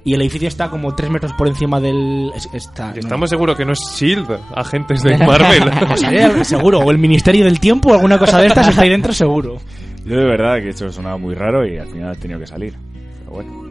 Y el edificio está como tres metros por encima del. es- Está, no. Estamos seguros que no es S.H.I.E.L.D., agentes de Marvel. O sea, seguro, o el Ministerio del Tiempo o alguna cosa de estas está ahí dentro seguro. Yo de verdad que esto sonaba muy raro y al final ha tenido que salir. Pero bueno.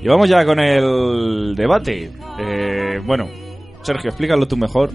Y vamos ya con el debate. Eh, bueno, Sergio, explícalo tú mejor,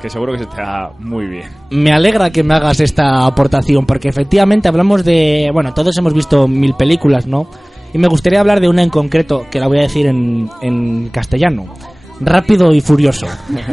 que, seguro que se da muy bien. Me alegra que me hagas esta aportación, porque efectivamente hablamos de... Bueno, todos hemos visto mil películas, ¿no? Y me gustaría hablar de una en concreto, que la voy a decir en, en castellano. Rápido y furioso.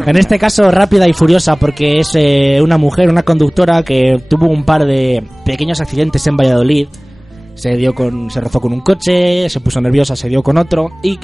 En este caso, rápida y furiosa, porque es eh, una mujer, una conductora que tuvo un par de pequeños accidentes en Valladolid. Se dio con, se rozó con un coche, se puso nerviosa, se dio con otro y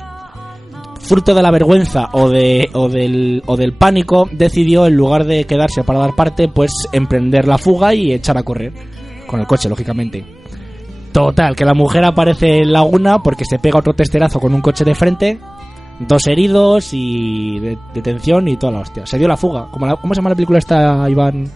fruto de la vergüenza o de o del o del pánico decidió en lugar de quedarse para dar parte pues emprender la fuga y echar a correr con el coche lógicamente. Total que la mujer aparece en Laguna porque se pega otro testerazo con un coche de frente dos heridos y de- detención y toda la hostia. Se dio la fuga como cómo se llama la película esta Iván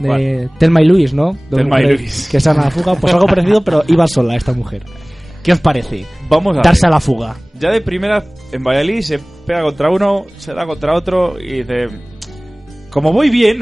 de. Telma y Luis no Thelma y Luis. que se a la fuga pues algo parecido pero iba sola esta mujer ¿qué os parece? Vamos a darse ver. a la fuga Ya de primera, en Valladolid se pega contra uno, se da contra otro y dice... Como voy bien,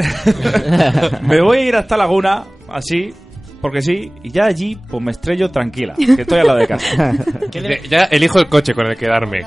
me voy a ir hasta Laguna, así, porque sí, y ya allí pues me estrello tranquila, que estoy al lado de casa. Ya elijo el coche con el que darme.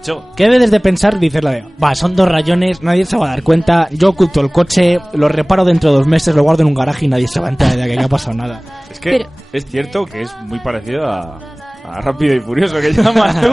Macho. ¿Qué debes de pensar? Dices la de, va, son dos rayones, nadie se va a dar cuenta, yo oculto el coche, lo reparo dentro de dos meses, lo guardo en un garaje y nadie se va a enterar de que no ha pasado nada. Es que Pero- es cierto que es muy parecido a, a Rápido y Furioso que llamas tú.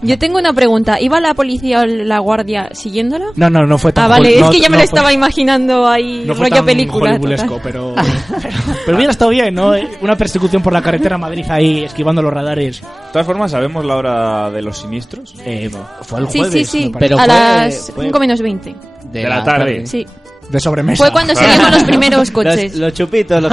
Yo tengo una pregunta. ¿Iba la policía o la guardia siguiéndola? No, no, no fue tan... Ah, vale, no- es que ya me no lo fue- estaba imaginando ahí, no fue rollo tan película. total. pero, pero hubiera estado bien, ¿no? Una persecución por la carretera a Madrid ahí, esquivando los radares. De todas formas, ¿sabemos la hora de los siniestros? Eh, fue el Sí, jueves, sí, sí. parece. Pero a fue- las fue- 5 menos 20. De la tarde. Sí. De sobremesa. Fue cuando salieron los primeros coches. Los, los chupitos, los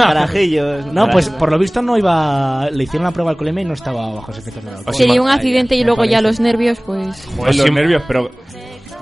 carajillos. No, pues por lo visto no iba... Le hicieron la prueba al colemia y no estaba bajo los efectos del alcohol. Sería un accidente y luego ya los nervios, pues... Joder, los nervios, pero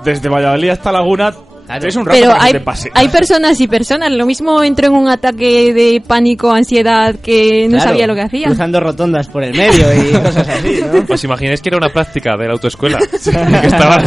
desde Valladolid hasta Laguna es un rato Pero para que hay, te pase. hay personas y personas. Lo mismo entró en un ataque de pánico, ansiedad, que no Claro, sabía lo que hacía. Cruzando rotondas por el medio y cosas así, ¿no? ¿Os imagináis que era una práctica de la autoescuela? que estaba...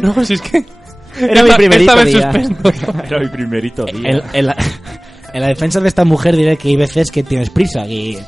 No, si es que... Era mi primerito día. suspenso. Era mi primerito día. En, en la, en la defensa de esta mujer diré que hay veces que tienes prisa y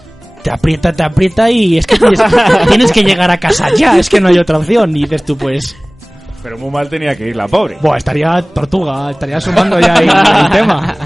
te aprieta, te aprieta y es que tienes, tienes que llegar a casa ya, es que no hay otra opción. Y dices tú, pues, Pero muy mal tenía que ir la pobre. buah, estaría tortuga, estaría sumando ya ahí el tema.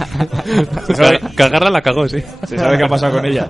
¿Se sabe, la cagó, sí. se sabe qué ha pasado con ella?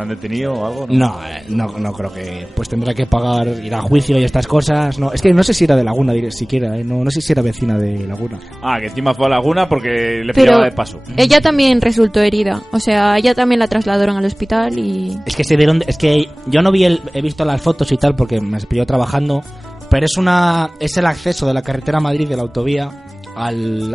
¿La han detenido o algo? No, eh, no, no creo que. Pues tendrá que pagar, ir a juicio y estas cosas. No, es que no sé si era de Laguna diré, siquiera, eh, no, no sé si era vecina de Laguna. Ah, que encima fue a Laguna porque le Pero pillaba de paso. ella también resultó herida. O sea, ella también la trasladaron al hospital y... Es que se dieron, es que yo no vi el, he visto las fotos y tal porque me pilló trabajando, pero es una, es el acceso de la carretera a Madrid de la autovía al,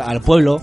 al pueblo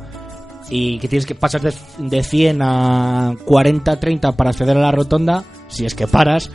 y que tienes que pasar de, de 100 a 40, 30 para acceder a la rotonda, si es que paras,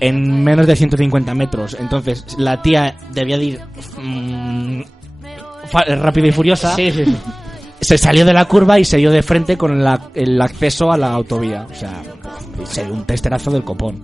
en menos de 150 metros. Entonces la tía debía de ir mm, rápida y furiosa. Sí, sí, sí. Se salió de la curva y se dio de frente con la- el acceso a la autovía. O sea, se dio un testerazo del copón.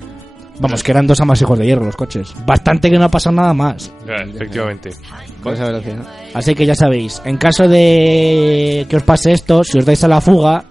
Vamos, que eran dos amasijos de hierro los coches. Bastante que no ha pasado nada más. Ya, efectivamente. Con esa velocidad. Así que ya sabéis, en caso de que os pase esto, si os dais a la fuga,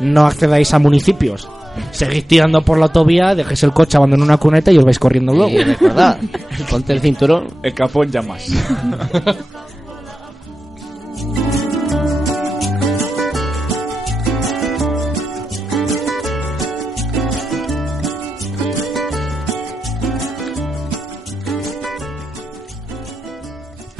no accedáis a municipios. Seguid tirando por la autovía, dejéis el coche abandonado en una cuneta y os vais corriendo luego. Y recordad, ponte el cinturón. El capón ya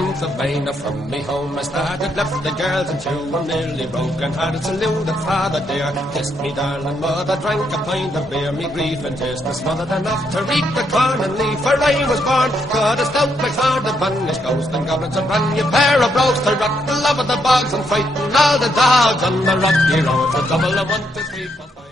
month of now from me home I started, left the girls and two, I'm nearly broken hearted, saluted father dear, kissed me darling mother, drank a pint of beer, me grief and tears was smothered enough to reap the corn and leave, for I was born, God a stout like sword, the banished ghost, and goblins a brand new pair of brogues to rock the love of the bogs and frighten all the dogs on the rocky road, the double of one, two, three, four, five,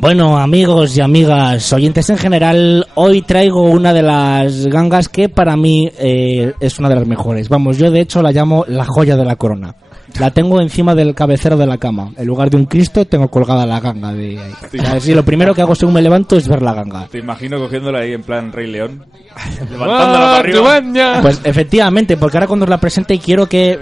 Bueno, amigos y amigas, oyentes en general, hoy traigo una de las gangas que para mí eh, es una de las mejores. Vamos, yo de hecho la llamo la joya de la corona. La tengo encima del cabecero de la cama. En lugar de un Cristo, tengo colgada la ganga de ahí. O sea, sí, lo primero que hago según me levanto es ver la ganga. Te imagino cogiéndola ahí en plan Rey León. levantándola para ¡Ah, arriba. Pues efectivamente, porque ahora cuando os la presente quiero que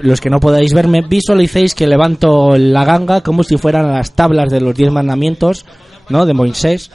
los que no podáis verme visualicéis que levanto la ganga como si fueran las tablas de los diez mandamientos, ¿no? De Moisés.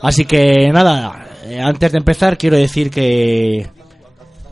Así que nada, eh, antes de empezar quiero decir que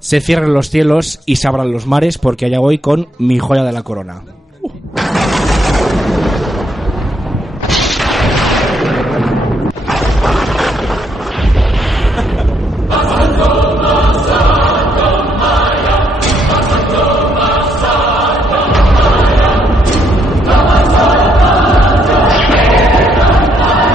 se cierren los cielos y se abran los mares porque allá voy con mi joya de la corona.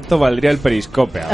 Esto valdría el periscope.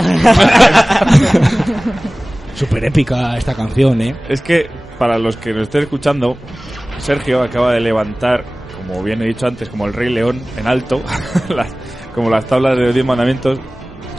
Súper épica esta canción, ¿eh? es que, para los que nos estén escuchando, Sergio acaba de levantar, como bien he dicho antes, como el Rey León en alto, las- como las tablas de los diez mandamientos,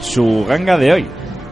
su ganga de hoy.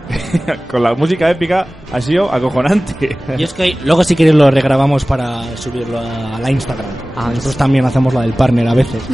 Con la música épica ha sido acojonante. Y es que luego si queréis lo regrabamos para subirlo a la Instagram. Nosotros también hacemos la del partner a veces.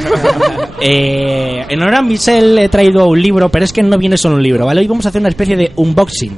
Eh, en honor a Michelle he traído un libro, pero es que no viene solo un libro, ¿vale? Hoy vamos a hacer una especie de unboxing.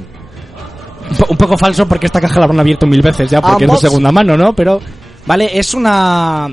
Un, po- un poco falso porque esta caja la habrán abierto mil veces ya porque es de segunda mano, ¿no? Pero, vale, es una...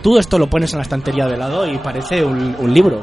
Tú esto lo pones en la estantería de lado y parece un, un libro,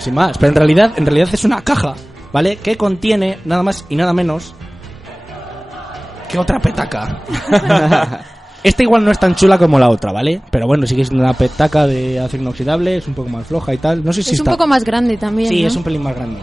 sin más. Pero en realidad, en realidad es una caja, ¿vale? Que contiene nada más y nada menos que otra petaca. Esta igual no es tan chula como la otra, ¿vale? Pero bueno, sí que es una petaca de acero inoxidable, es un poco más floja y tal. No sé si Es un poco más grande también. Sí, ¿no? es un pelín más grande.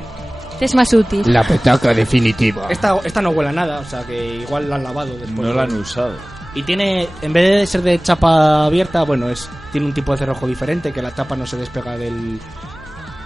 Es más útil. La petaca definitiva. Esta, esta no huele a nada, o sea que igual la han lavado después. No la han usado. Y tiene, en vez de ser de chapa abierta, bueno, es tiene un tipo de cerrojo diferente, que la tapa no se despega del,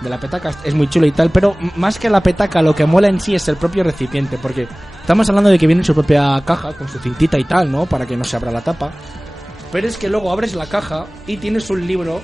de la petaca. Es muy chulo y tal, pero más que la petaca, lo que mola en sí es el propio recipiente, porque estamos hablando de que viene en su propia caja, con su cintita y tal, ¿no? Para que no se abra la tapa. Pero es que luego abres la caja y tienes un libro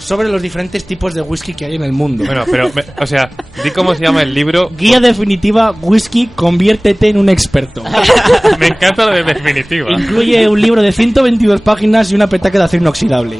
sobre los diferentes tipos de whisky que hay en el mundo. Bueno, pero, o sea, di cómo se llama el libro. Guía definitiva, whisky, conviértete en un experto. Me encanta lo de definitiva. Incluye un libro de 122 páginas y una petaca de acero inoxidable.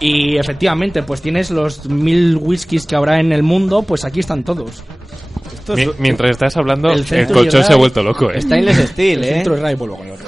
Y efectivamente, pues tienes los mil whiskies que habrá en el mundo, pues aquí están todos. Mi- mientras estás hablando, El el, colchón se ha vuelto loco, eh. Stainless Steel, El ¿eh? Ray, vuelvo con el otro.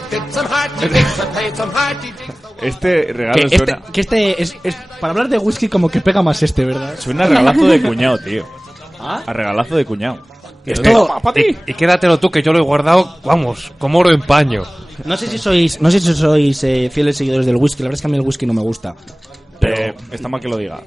Este Que regalo este, suena, que este es, es- Para hablar de whisky, como que pega más este, ¿verdad? suena a regalazo de cuñado, tío. ¿Ah? A regalazo de cuñado. Esto- Y, y quédatelo tú, que yo lo he guardado, vamos, como oro en paño. No sé si sois, no sé si sois eh, fieles seguidores del whisky. La verdad es que a mí el whisky no me gusta. Pero está mal que lo diga.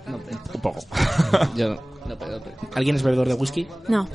Un poco. Yo no. ¿Alguien es bebedor de whisky? No.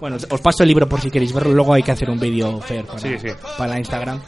Bueno, os paso el libro por si queréis verlo. Luego hay que hacer un vídeo fair para, Sí, sí. para Instagram.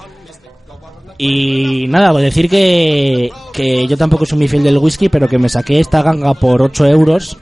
Y nada, voy a decir que, que yo tampoco soy muy fiel del whisky, pero que me saqué esta ganga por 8 euros.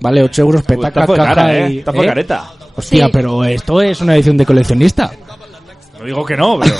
Vale, 8 euros, petaca, Está por caja cara, y... eh. ¿eh? careta. Hostia, Sí. pero esto es una edición de coleccionista. No digo que no, pero...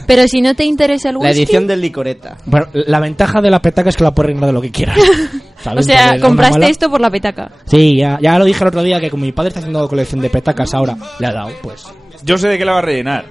Pero si no te interesa el La whisky, edición del licoreta. Bueno, la ventaja de la petaca es que la puedes rellenar de lo que quieras. o ¿Sabes? sea, Entonces, no compraste esto por la petaca. Sí, ya, ya lo dije el otro día que como mi padre está haciendo colección de petacas ahora, le ha dado, pues. Yo sé de qué la va a rellenar.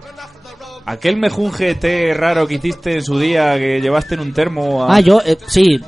Aquel mejunje té raro que hiciste en su día, que llevaste en un termo a... Ah, yo, eh, sí.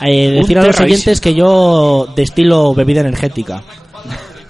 eh, decir a los oyentes que yo destilo bebida energética.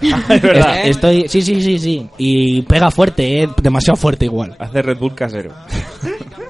es verdad. Es- estoy, sí, sí, sí, sí. Y pega fuerte, eh, demasiado fuerte igual. Hace Red Bull casero.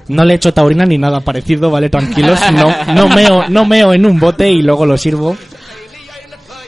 No le echo taurina ni nada parecido, vale, tranquilos. No, no meo, no meo en un bote y luego lo sirvo.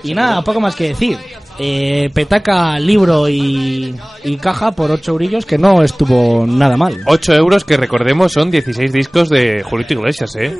Y nada, poco más que decir. Eh, petaca, libro y, y caja por 8 eurillos, que no estuvo nada mal. 8 euros que recordemos son 16 discos de Julito Iglesias, eh.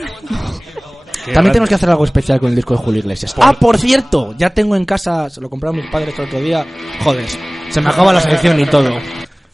Qué También grande. tenemos que hacer algo especial con el disco de Julio Iglesias. Ah, por cierto, ya tengo en casa, se lo compraron mis padres el otro día. Joder, se me acaba la selección y todo.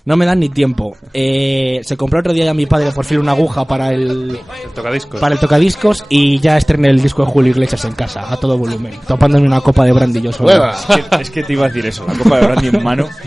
No me dan ni tiempo. Eh, se compró otro día ya mi padre por fin una aguja para el El tocadiscos. para el tocadiscos y ya estrené el disco de Julio Iglesias en casa, a todo volumen, topándome una copa de brandy yo solo. Hueva. Es que, es que te iba a decir eso, la copa de brandy en mano.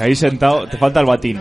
Ahí sentado, te falta el batín.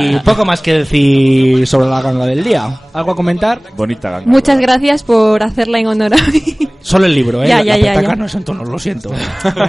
Y poco más que decir sobre la ganga del día. ¿Algo a comentar? Bonita ganga. Muchas gracias por hacerla en honor a mí. Solo el libro, ¿eh? Ya, ya, la ya, petaca ya. no es en tono, lo siento.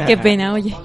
Qué pena, oye.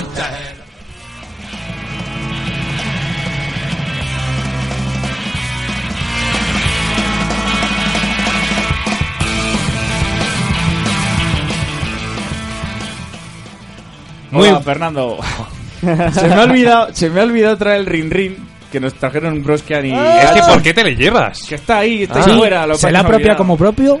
Muy Hola, Fernando. se me ha olvidado, se me ha olvidado traer el rin rin que nos trajeron Broskian y Es que ¿por qué te le llevas? que está ahí, está Ah. ahí fuera. Lo ¿Se la olvidado. como propio?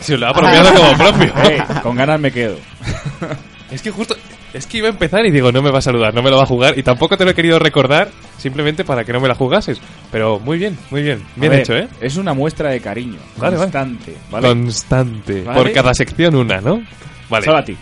Se lo ha apropiado como propio. Con ganas me quedo. Es que justo. Es que iba a empezar y digo, no me va a saludar, no me lo va a jugar. Y tampoco te lo he querido recordar, simplemente para que no me la jugases. Pero muy bien, muy bien. Bien ver, hecho, ¿eh? Es una muestra de cariño. Vale, vale. constante. ¿vale? Constante. Vale. Por cada sección una, ¿no? Vale. Solo a ti.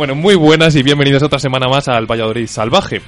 Bueno, muy buenas y bienvenidos otra semana más al Valladolid Salvaje.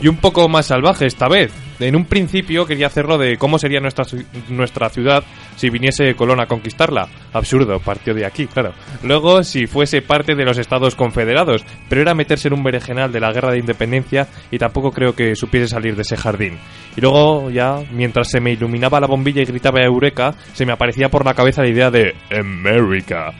Y un poco más salvaje esta vez. En un principio quería hacerlo de cómo sería nuestra, nuestra ciudad si viniese Colón a conquistarla. Absurdo, partió de aquí, claro. Luego, si fuese parte de los Estados Confederados, pero era meterse en un berenjenal de la guerra de independencia y tampoco creo que supiese salir de ese jardín. Y luego, ya, mientras se me iluminaba la bombilla y gritaba Eureka, se me aparecía por la cabeza la idea de América.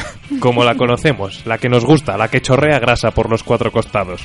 Como la conocemos, la que nos gusta, la que chorrea grasa por los cuatro costados.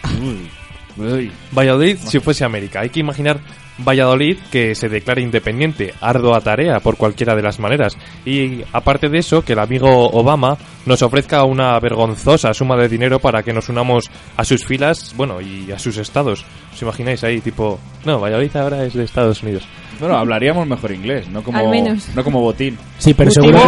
Valladolid si fuese América. Hay que imaginar Valladolid que se declare independiente, ardua tarea por cualquiera de las maneras. Y aparte de eso, que el amigo Obama nos ofrezca una vergonzosa suma de dinero para que nos unamos a sus filas, bueno, y a sus estados. ¿Os imagináis ahí, tipo, no, Valladolid ahora es de Estados Unidos? Bueno, hablaríamos mejor inglés, no como, Al menos. No como botín. Sí, pero Guti seguro que...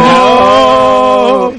¡Oh!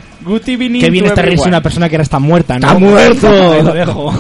Qué bien está reírse una persona que ahora está muerta, ¿no? ¡Está muerto! Ahí lo dejo.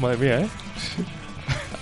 Madre mía, ¿eh?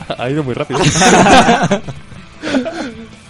ha ido muy rápido.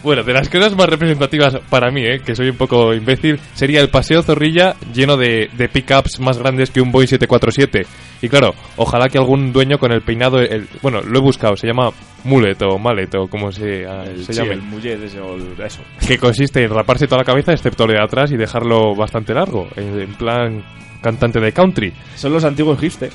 bueno, de las cosas más representativas para mí, ¿eh? que soy un poco imbécil, sería el Paseo Zorrilla lleno de, de pickups más grandes que un Boeing 747. Y claro, ojalá que algún dueño con el peinado, el, bueno, lo he buscado, se llama mullet o mallet o como se, ah, El, se sí, llame. el mullet ese, o el- eso. Que consiste en raparse toda la cabeza excepto lo de atrás y dejarlo bastante largo, en, en plan cantante de country. Son los antiguos hipsters.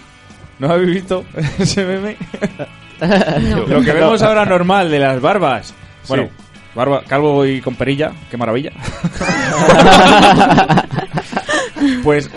¿No habéis visto ese meme? No. Lo que vemos ahora normal de las barbas. Bueno, Sí. barba, calvo y con perilla, qué maravilla. pues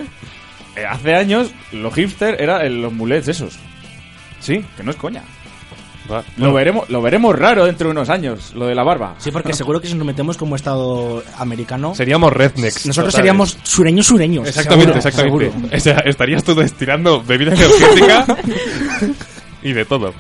eh, hace años los hipsters eran los mulets esos. ¿Sí? Que no es coña. Va. Lo Bueno, veremos, lo veremos raro dentro de unos años, lo de la barba. Sí, porque seguro que si nos metemos como Estado americano, seríamos rednecks. nosotros totales. seríamos sureños sureños. Exactamente, seguro, exactamente. seguro. O sea, estarías tú destilando bebida energética y de todo.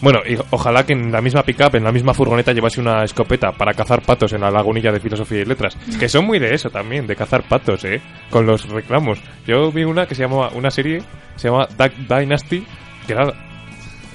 Bueno, y ojalá que en la misma pickup, en la misma furgoneta, llevase una escopeta para cazar patos en la lagunilla de filosofía y letras. Que son muy de eso también, de cazar patos, ¿eh? Con los reclamos. Yo vi una que se llamaba, una serie, se llama Duck Dynasty, que era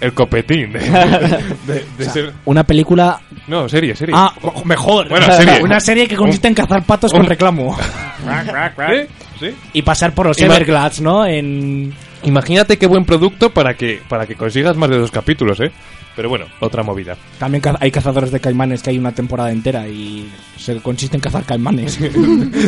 el copetín de, de- de ser... Una película... No, serie, serie. Ah, o- mejor. Bueno, serie. Una serie que consiste en cazar patos con reclamo. ¿Eh? ¿Sí? Y pasar por los Ima- Everglades, ¿no? En... Imagínate qué buen producto para que, para que consigas más de dos capítulos, ¿eh? Pero bueno, otra movida. También hay cazadores de caimanes que hay una temporada entera y se consiste en cazar caimanes.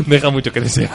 Deja mucho que desear.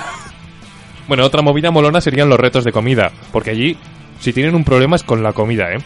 Bueno, otra movida molona serían los retos de comida, porque allí, si tienen un problema es con la comida, ¿eh?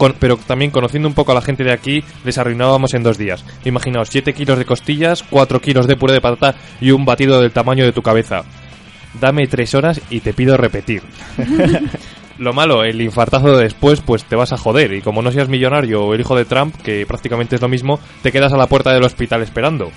Con- pero también conociendo un poco a la gente de aquí, les arruinábamos en dos días. Imaginaos, 7 kilos de costillas, 4 kilos de puré de patata y un batido del tamaño de tu cabeza. Dame tres horas y te pido repetir. Lo malo, el infartazo de después, pues te vas a joder. Y como no seas millonario o el hijo de Trump, que prácticamente es lo mismo, te quedas a la puerta del hospital esperando.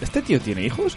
¿Este tío tiene hijos?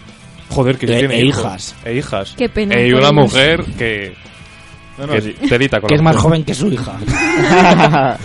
Joder, que E- tiene e hijos. hijas. E hijas. Qué pena, E- y una podemos. mujer que, No, no, que sí. telita con que es más joven que su hija.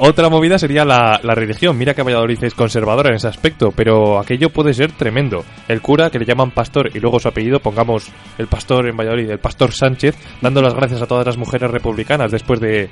Otra movida sería la, la religión. Mira que Valladolid es conservadora en ese aspecto, pero aquello puede ser tremendo. El cura, que le llaman pastor y luego su apellido, pongamos el pastor en Valladolid, el pastor Sánchez, dando las gracias a todas las mujeres republicanas después de,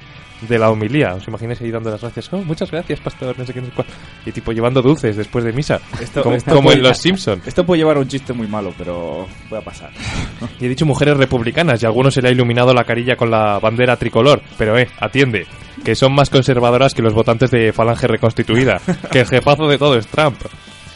de la homilía. ¿Os imagináis ahí dando las gracias? Oh, muchas gracias, pastor, no sé qué, no sé cuál. Y tipo llevando dulces después de misa. Esto- como esto como puede- en Los Simpson. Esto puede llevar a un chiste muy malo, pero puede pasar. Y he dicho mujeres republicanas y a algunos se le ha iluminado la carilla con la bandera tricolor. Pero eh, atiende, que son más conservadoras que los votantes de Falange Reconstituida. que el jefazo de todo es Trump.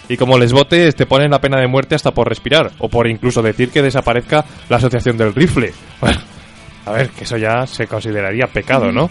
Y como les votes, te ponen la pena de muerte hasta por respirar. O por incluso decir que desaparezca la asociación del rifle. Bueno, a ver, que eso ya se consideraría pecado, ¿no?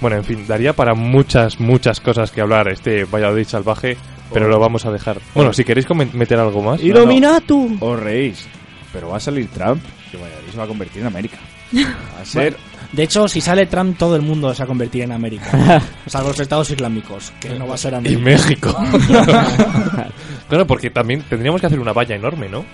Bueno, en fin, daría para muchas, muchas cosas que hablar este Valladolid salvaje, pero lo vamos a dejar. Bueno, si queréis meter algo más. ¡Iluminatu! Os reís, pero va a salir Trump y Valladolid se va a convertir en América. Va a ser... De hecho, si sale Trump, todo el mundo se va a convertir en América. Salvo los estados islámicos, que no va a ser Y América. México. claro, porque también tendríamos que hacer una valla enorme, ¿no?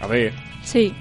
A ver, Sí.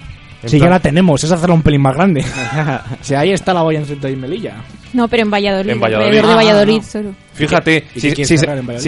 Si ya la tenemos, es hacerla un pelín más grande. o sea, ahí está la boya en Centro y Melilla. No, pero en Valladolid. En Valladolid. de Ah, Valladolid no. solo. Fíjate, ¿Y si, se,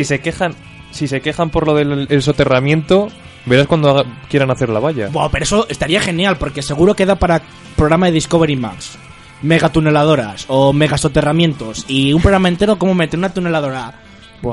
si quejan, si se quejan por lo del el soterramiento, verás cuando haga- quieran hacer la valla. Buah, pero eso estaría genial, porque seguro que da para programa de Discovery Max. Megatuneladoras o megasoterramientos. Y un programa entero como meter una tuneladora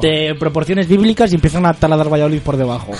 de proporciones bíblicas y empiezan a taladrar Valladolid por debajo.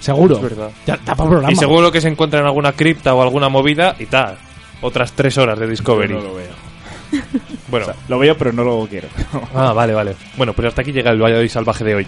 Seguro. Es verdad. Ya, da para programa. Y seguro que se encuentra en alguna cripta o alguna movida y tal. Otras tres horas de Discovery. yo no lo veo. Bueno, O sea, lo veo, pero no lo quiero. ah, vale, vale. Bueno, pues hasta aquí llega el Valladolid salvaje de hoy.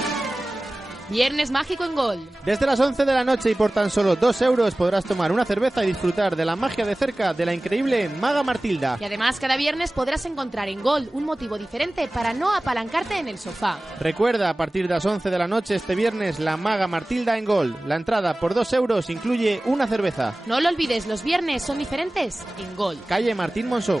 Viernes mágico en Gol. Desde las 11 de la noche y por tan solo 2 euros podrás tomar una cerveza y disfrutar de la magia de cerca de la increíble Maga Martilda. Y además cada viernes podrás encontrar en Gol un motivo diferente para no apalancarte en el sofá. Recuerda, a partir de las 11 de la noche este viernes, la Maga Martilda en Gol. La entrada por 2 euros incluye una cerveza. No lo olvides, los viernes son diferentes en Gol. Calle Martín Monzó.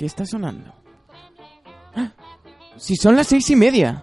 ¿Qué está sonando? ¡Ah! Si son las seis y media.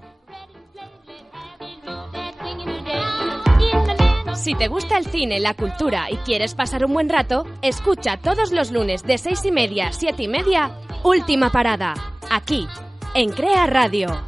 Si te gusta el cine, la cultura y quieres pasar un buen rato, escucha todos los lunes de seis y media a siete y media, Última Parada, aquí, en Crea Radio.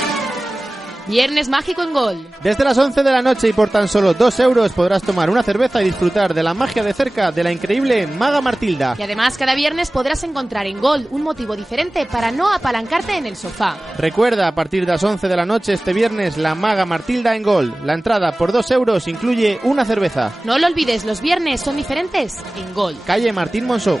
Viernes mágico en Gol. Desde las 11 de la noche y por tan solo 2 euros podrás tomar una cerveza y disfrutar de la magia de cerca de la increíble Maga Martilda. Y además cada viernes podrás encontrar en Gol un motivo diferente para no apalancarte en el sofá. Recuerda, a partir de las 11 de la noche este viernes, la Maga Martilda en Gol. La entrada por 2 euros incluye una cerveza. No lo olvides, los viernes son diferentes en Gol. Calle Martín Monzó.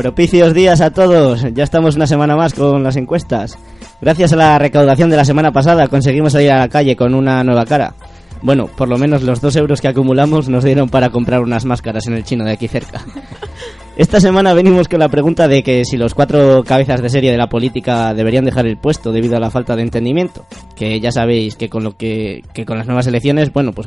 Propicios días a todos. Ya estamos una semana más con las encuestas. Gracias a la recaudación de la semana pasada conseguimos salir a la calle con una nueva cara. Bueno, por lo menos los dos euros que acumulamos nos dieron para comprar unas máscaras en el chino de aquí cerca. Esta semana venimos con la pregunta de que si los cuatro cabezas de serie de la política deberían dejar el puesto debido a la falta de entendimiento. Que ya sabéis que con lo que, que con las nuevas elecciones, bueno, pues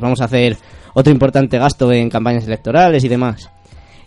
vamos a hacer otro importante gasto en campañas electorales y demás.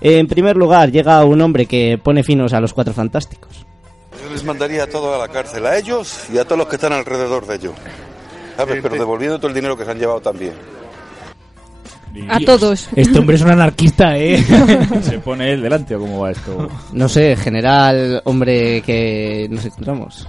En primer lugar, llega un hombre que pone finos a los cuatro fantásticos. Yo les mandaría a todos a la cárcel, a ellos y a todos los que están alrededor de ellos. ¿Sabes? Pero devolviendo todo el dinero que se han llevado también. A todos. Este hombre es un anarquista, ¿eh? ¿Se pone él delante o cómo va esto? No sé, general, hombre que nos encontramos.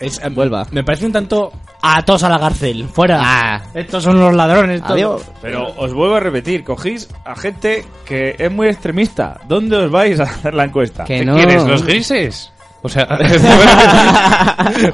Es- eh, Vuelva. Me parece un tanto a todos a la cárcel. Fuera. Ah. Estos son los ladrones. todo. Adiós. Pero os vuelvo a repetir, cogéis a gente que es muy extremista. ¿Dónde os vais a hacer la encuesta? Que ¿Qué no. quieres? ¿Los grises? O sea,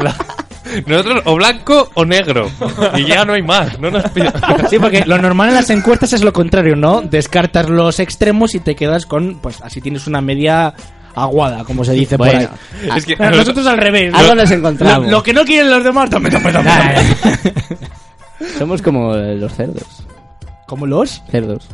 la, Nosotros o blanco o negro. Y ya no hay más. No nos Sí, porque lo normal en las encuestas es lo contrario, ¿no? Descartas los extremos y te quedas con, pues así tienes una media aguada, como se dice Bueno, por ahí. es que Pero nosotros al revés. algo nos encontramos. Lo, lo que no quieren los demás, tome, tome, tome, tome. Somos como los cerdos. ¿Como los? Cerdos.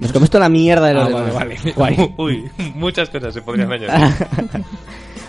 Nos comes toda la mierda de los Ah, demás. vale, vale. Guay. Uy, muchas cosas se podrían añadir.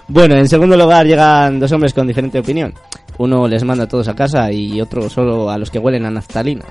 Bueno, en segundo lugar llegan dos hombres con diferente opinión. Uno les manda a todos a casa y otro solo a los que huelen a naftalina.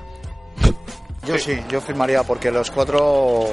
Yo sí, yo firmaría porque los cuatro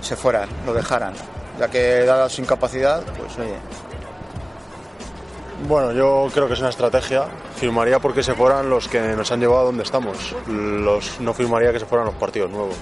se fueran, lo dejaran. Ya que dada su incapacidad, pues oye. Bueno, yo creo que es una estrategia. Firmaría porque se fueran los que nos han llevado a donde estamos. Los, no firmaría que se fueran los partidos nuevos.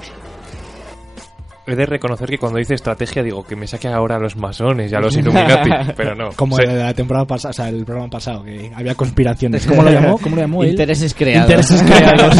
He de reconocer que cuando dice estrategia digo que me saque ahora a los masones y a los Illuminati, pero no. Como Sí. el de la temporada pasada, o sea, el programa pasado, que había conspiraciones. ¿Cómo lo llamó? ¿Cómo lo llamó él? Intereses creados. Intereses creados.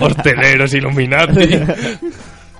Hosteleros Illuminati.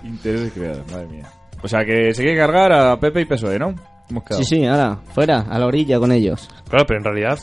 Intereses creados, madre mía. O sea que se quiere cargar a Pepe y PSOE, ¿no? Hemos quedado. Sí, sí, ahora, fuera, a la orilla con ellos. Claro, pero en realidad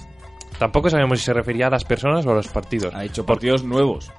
tampoco sabemos si se refería a las personas o a los partidos. Ha dicho partidos nuevos.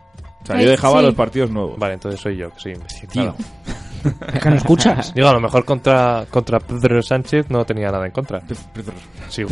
O sea, Ay, yo dejaba sí. los partidos nuevos. Vale, entonces soy yo, que soy imbécil. Tío. Es que no escuchas. Digo, a lo mejor contra, contra Pedro Sánchez no tenía nada en contra. Sí,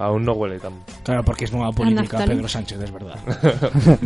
aún no huele tan... Claro, porque es nueva política. Pedro Sánchez, es verdad.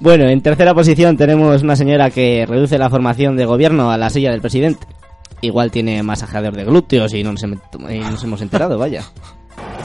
Bueno, en tercera posición tenemos una señora que reduce la formación de gobierno a la silla del presidente. Igual tiene masajeador de glúteos y no nos, hemos enterado, vaya.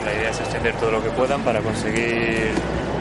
La idea es extender todo lo que puedan para conseguir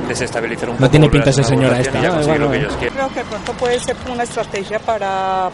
desestabilizar un No poco. tiene volver a pinta esa señora esta. ya conseguir bueno, lo que bueno. ellos quieren. Creo que de pronto puede ser una estrategia para,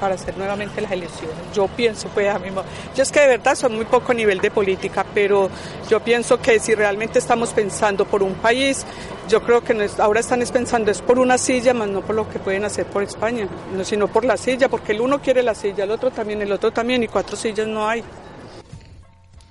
para, hacer nuevamente las elecciones. Yo pienso, pues a mí, yo es que de verdad soy muy poco nivel de política, pero yo pienso que si realmente estamos pensando por un país, yo creo que no es- ahora están es pensando es por una silla, más no por lo que pueden hacer por España, no, sino por la silla, porque el uno quiere la silla, el otro también, el otro también, y cuatro sillas no hay.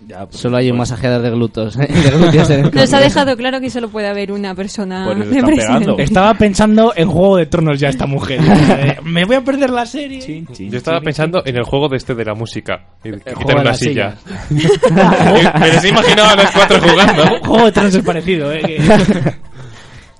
Ya, pues, Solo hay un masajeador de glúteos. de glúteos en el Nos ha dejado claro que solo puede haber una persona Pues les de presidente. Estaba pensando en Juego de Tronos ya esta mujer. Eh, Me voy a perder la serie. Yo estaba pensando en el juego de este de la música. Y juego quitar una la silla. silla. Pero se imaginaba a los cuatro jugando. Juego de Tronos es parecido, ¿eh?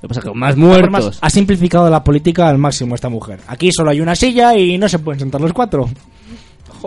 Lo que pasa es que más muertos. Ha simplificado la política al máximo esta mujer. Aquí solo hay una silla y no se pueden sentar los cuatro.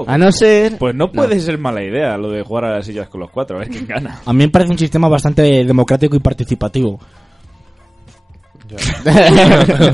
A no ser... Pues no puede ser mala idea lo de jugar a las sillas con los cuatro, a ver quién gana. A mí me parece un sistema bastante democrático y participativo.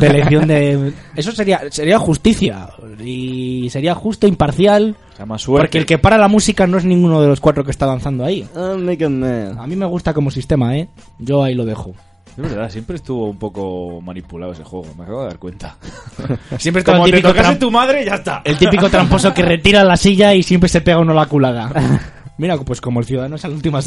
de elección de eso sería sería justicia y sería justo imparcial más suerte. porque el que para la música no es ninguno de los cuatro que está danzando ahí make a man. a mí me gusta como sistema eh yo ahí lo dejo Es verdad, siempre estuvo un poco manipulado ese juego, me acabo de dar cuenta. Siempre Como el te típico tocase tram- tu madre, ya está. el típico tramposo que retira la silla y siempre se pega uno la culada mira pues como el ciudadano en las últimas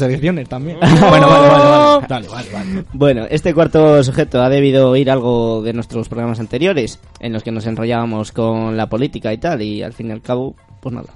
elecciones también bueno vale vale vale vale, vale, vale. Bueno, este cuarto sujeto ha debido oír algo de nuestros programas anteriores, en los que nos enrollábamos con la política y tal, y al fin y al cabo, pues nada.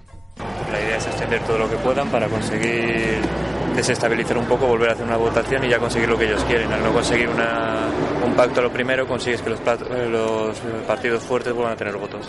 La idea es extender todo lo que puedan para conseguir desestabilizar un poco, volver a hacer una votación y ya conseguir lo que ellos quieren. Al no conseguir una- un pacto a lo primero, consigues que los, plat- eh, los partidos fuertes vuelvan a tener votos.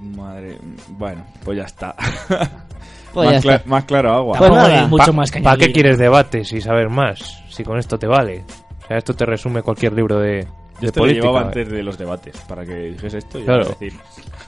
Madre, bueno, pues ya está. Pues más, ya cla- está. más claro agua. Pues nada. mucho más que ¿Para qué quieres debates y saber más? Si con esto te vale. O sea, esto te resume cualquier libro de, Yo de esto lo llevaba antes de los debates, para que dijese esto y Claro. decir...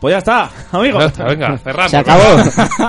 Pues ya está, amigos. Ya está, venga, cerramos. Se acabó.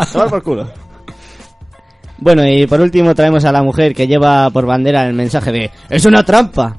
Tomar por culo. Bueno, y por último traemos a la mujer que lleva por bandera el mensaje de ¡Es una trampa!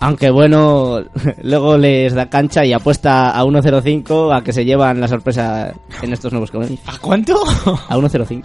Aunque bueno, luego les da cancha y apuesta a 1.05 a que se llevan la sorpresa en estos nuevos comedios. ¿A cuánto? A 1.05.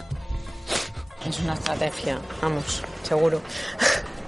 Es una estrategia, vamos, seguro.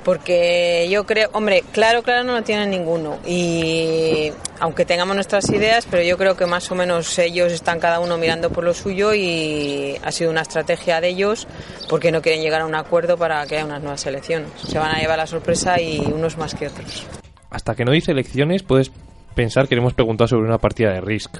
Porque yo creo, hombre, claro, claro no lo tienen ninguno. Y aunque tengamos nuestras ideas, pero yo creo que más o menos ellos están cada uno mirando por lo suyo y ha sido una estrategia de ellos porque no quieren llegar a un acuerdo para que haya unas nuevas elecciones. Se van a llevar la sorpresa y unos más que otros. Hasta que no dice elecciones, puedes pensar que le hemos preguntado sobre una partida de Risk.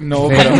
No, pero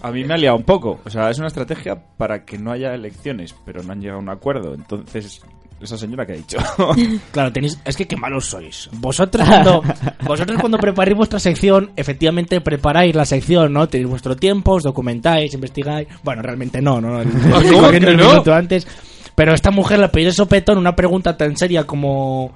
a mí me ha liado un poco. O sea, es una estrategia para que no haya elecciones, pero no han llegado a un acuerdo. Entonces, esa señora que ha dicho. Claro, tenéis, es que qué malos sois. Vosotros cuando, vosotros cuando preparáis vuestra sección, efectivamente preparáis la sección, ¿no? Tenéis vuestro tiempo, os documentáis, investigáis. Bueno, realmente no, ¿no? Estoy ¿Cómo corriendo que un no? minuto antes. Pero esta mujer le pidió sopetón una pregunta tan seria como...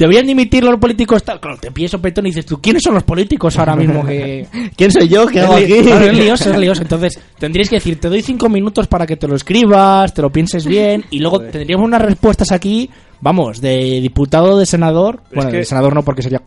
¿Deberían dimitir los políticos tal? Claro, te pide sopetón y dices tú, ¿quiénes son los políticos ahora mismo que...? ¿Quién soy yo? ¿Qué hago aquí? Claro, es lioso, es lioso. Entonces, tendríais que decir, te doy cinco minutos para que te lo escribas, te lo pienses bien, y luego tendríamos unas respuestas aquí, vamos, de diputado, de senador. Es bueno, que- de senador no, porque sería...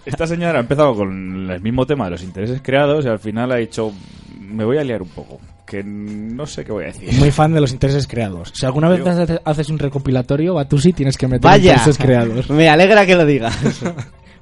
Esta señora ha empezado con el mismo tema de los intereses creados y al final ha dicho, me voy a liar un poco, que no sé qué voy a decir. Muy fan de los intereses creados. Si alguna vez hace- haces un recopilatorio, Batusi, tienes que meter Vaya, intereses creados. me alegra que lo digas.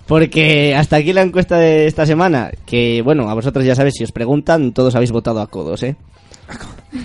Porque hasta aquí la encuesta de esta semana, que bueno, a vosotros ya sabéis, si os preguntan, todos habéis votado a codos, ¿eh?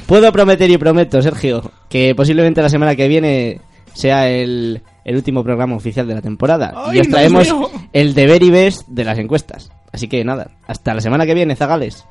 Puedo prometer y prometo, Sergio, que posiblemente la semana que viene sea el, el último programa oficial de la temporada. ¡Ay, y os traemos el deber y best de las encuestas. Así que nada, hasta la semana que viene, Zagales.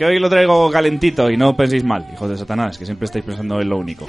Que hoy lo traigo calentito y no penséis mal, hijos de Satanás, que siempre estáis pensando en lo único.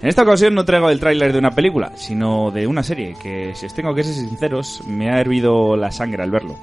En esta ocasión no traigo el tráiler de una película, sino de una serie que, si os tengo que ser sinceros, me ha hervido la sangre al verlo.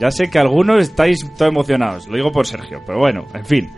Ya sé que algunos estáis todo emocionados, lo digo por Sergio, pero bueno, en fin.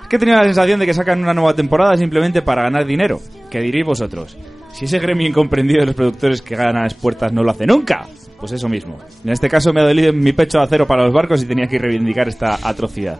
Es que tenía la sensación de que sacan una nueva temporada simplemente para ganar dinero. ¿Qué diréis vosotros? Si ese gremio incomprendido de los productores que ganan a las puertas no lo hace nunca, pues eso mismo. En este caso me ha dolido mi pecho de acero para los barcos y tenía que reivindicar esta atrocidad.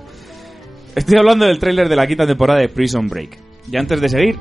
Estoy hablando del tráiler de la quinta temporada de Prison Break. Y antes de seguir...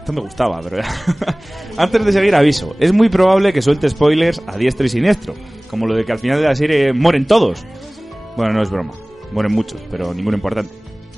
Esto me gustaba, pero ya. Antes de seguir, aviso. Es muy probable que suelte spoilers a diestro y siniestro. Como lo de que al final de la serie mueren todos. Bueno, no es broma. Mueren muchos, pero ninguno importante.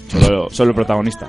Solo, solo el protagonista.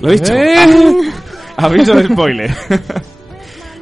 Lo he dicho. ¿Eh? aviso de spoiler.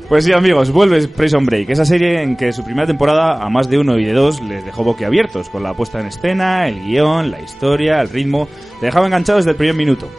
Pues sí, amigos, vuelve Prison Break, esa serie en que su primera temporada a más de uno y de dos les dejó boquiabiertos con la puesta en escena, el guion, la historia, el ritmo, te dejaba enganchado desde el primer minuto.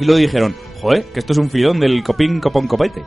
Y luego dijeron, joder, que esto es un filón del copín copón copete.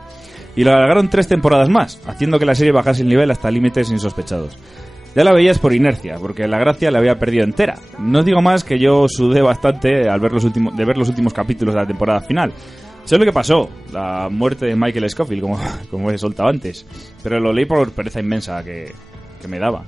Y lo alargaron tres temporadas más, haciendo que la serie bajase el nivel hasta límites insospechados. Ya la veías por inercia, porque la gracia la había perdido entera. No digo más que yo sudé bastante al ver los últimos, de ver los últimos capítulos de la temporada final. Sé lo que pasó, la muerte de Michael Scofield, como, como he soltado antes. Pero lo leí por pereza inmensa que, que me daba.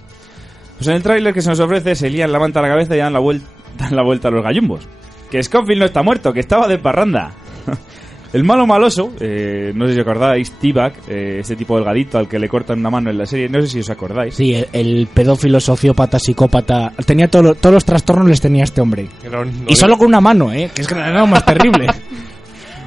Pues en el tráiler que se nos ofrece se lían la manta a la cabeza y dan la, vuelta, dan la vuelta a los gallumbos. Que Scofield no está muerto, que estaba de parranda. El malo maloso, eh, no sé si os acordáis, T-Bag, eh, ese tipo delgadito al que le cortan una mano en la serie, no sé si os acordáis. Sí, el, el pedófilo, sociópata, psicópata. Tenía todo todos los trastornos les tenía este hombre. No, no y solo con una mano, ¿eh? Que es que era lo más terrible.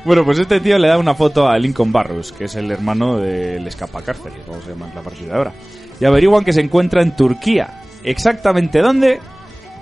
Bueno, pues este tío le da una foto a Lincoln Barros, que es el hermano del escapacárcel, vamos a llamar la partida ahora. Y averiguan que se encuentra en Turquía. ¿Exactamente dónde?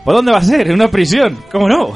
¿Por dónde va a ser? En una prisión. ¿Cómo no?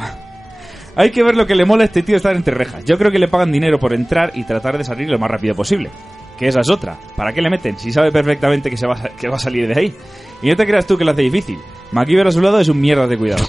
Hay que ver lo que le mola a este tío estar entre rejas. Yo creo que le pagan dinero por entrar y tratar de salir lo más rápido posible. Que esa es otra. ¿Para qué le meten? Si sabe perfectamente que, se va, a, que va a salir de ahí. Y no te creas tú que lo hace difícil. MacGyver a su lado es un mierda de cuidado.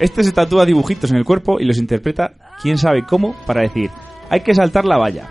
Este se tatúa dibujitos en el cuerpo y los interpreta quién sabe cómo para decir hay que saltar la valla,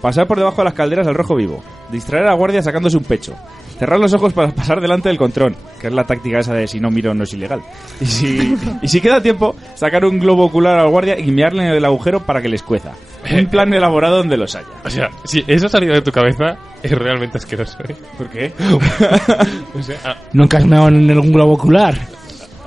pasar por debajo de las calderas al rojo vivo, distraer a la guardia sacándose un pecho, cerrar los ojos para pasar delante del control, que es la táctica esa de si no miro no es ilegal. Y si, y si queda tiempo, sacar un globo ocular al guardia y mirarle en el agujero para que les cueza. Un plan elaborado donde los haya. O sea, si eso ha salido de tu cabeza, es realmente asqueroso, ¿eh? ¿Por qué? o sea, ah, Nunca has meado en algún globo ocular.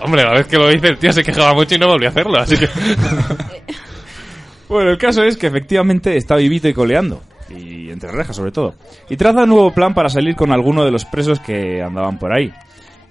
hombre, la vez que lo hice el tío se quejaba mucho y no volvió a hacerlo, así que... Bueno, el caso es que efectivamente está vivito y coleando. Y entre rejas, sobre todo. Y traza un nuevo plan para salir con alguno de los presos que andaban por ahí.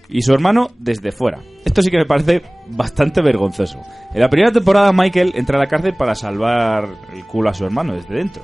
Y su hermano desde fuera. Esto sí que me parece bastante vergonzoso. En la primera temporada Michael entra a la cárcel para salvar el culo a su hermano desde dentro.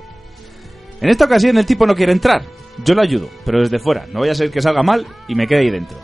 En esta ocasión el tipo no quiere entrar. Yo lo ayudo, pero desde fuera. No vaya a ser que salga mal y me quede ahí dentro.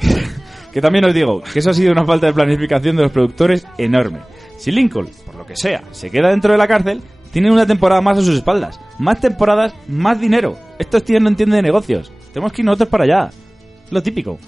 Que también os digo que eso ha sido una falta de planificación de los productores enorme. Si Lincoln, por lo que sea, se queda dentro de la cárcel, tienen una temporada más a sus espaldas. Más temporadas, más dinero. Estos tíos no entienden de negocios. Tenemos que ir nosotros para allá. Lo típico.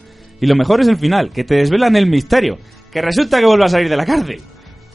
Y lo mejor es el final, que te desvelan el misterio. Que resulta que vuelve a salir de la cárcel.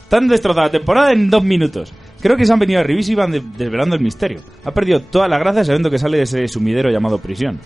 Tan destrozada la temporada en dos minutos. Creo que se han venido a Revisi y van de- desvelando el misterio. Ha perdido toda la gracia sabiendo que sale de ese sumidero llamado prisión.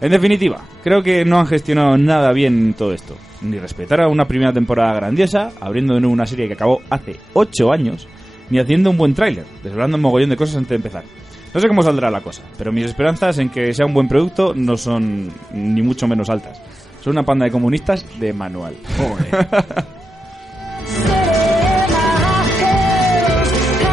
En definitiva, creo que no han gestionado nada bien todo esto. Ni respetar a una primera temporada grandiosa, abriendo de nuevo una serie que acabó hace 8 años, ni haciendo un buen tráiler, desvelando un mogollón de cosas antes de empezar. No sé cómo saldrá la cosa, pero mis esperanzas en que sea un buen producto no son ni mucho menos altas. Son una panda de comunistas de manual.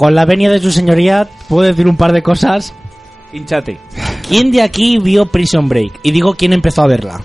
Con la venia de su señoría, puedo decir un par de cosas. Hinchate. ¿Quién de aquí vio Prison Break? Y digo, ¿quién empezó a verla?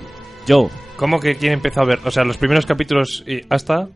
Yo. ¿Cómo que quién empezó a ver? O sea, los primeros capítulos y hasta...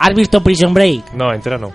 ¿Has visto Prison Break? No, entera no.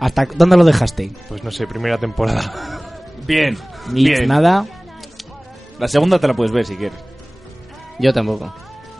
¿Hasta dónde lo dejaste? Pues no sé, primera temporada. Bien, Ni bien. nada. La segunda te la puedes ver si quieres. Yo tampoco.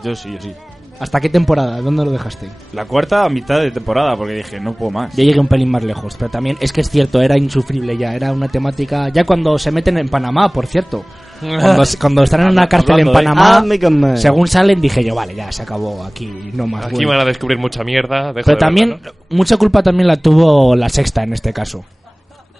Yo sí, yo sí. ¿Hasta qué temporada? ¿Dónde lo dejaste? La cuarta a mitad de temporada, porque dije, no puedo más. Yo llegué un pelín más lejos, pero también es que es cierto, era insufrible ya, era una temática... Ya cuando se meten en Panamá, por cierto. Cuando, cuando están en una cárcel en de- Panamá, Ah, según salen, dije yo, vale, ya se acabó aquí, no más. Aquí bueno. van a descubrir mucha mierda. dejo Pero de también, verla, mucha culpa también la tuvo la sexta en este caso.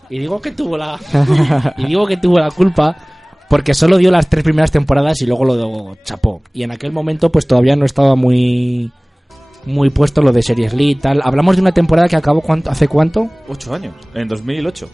Y digo que tuvo la... y digo que tuvo la culpa porque solo dio las tres primeras temporadas y luego lo chapó. Y en aquel momento pues todavía no estaba muy muy puesto lo de Series Lee y tal. Hablamos de una temporada que acabó ¿cuánto, hace cuánto? Ocho años, en 2008.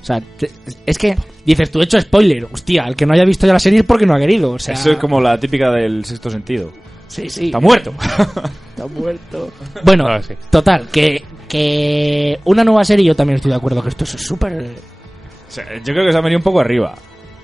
O sea, te- es que dices, tú he hecho spoiler. Hostia, el que no haya visto ya la serie es porque no ha querido. O sea, Eso es como la típica del sexto sentido. Sí, sí. Está muerto. Está muerto. Bueno, Ah, sí. total, que, que una nueva serie, yo también estoy de acuerdo que esto es súper... O sea, yo creo que se ha venido un poco arriba.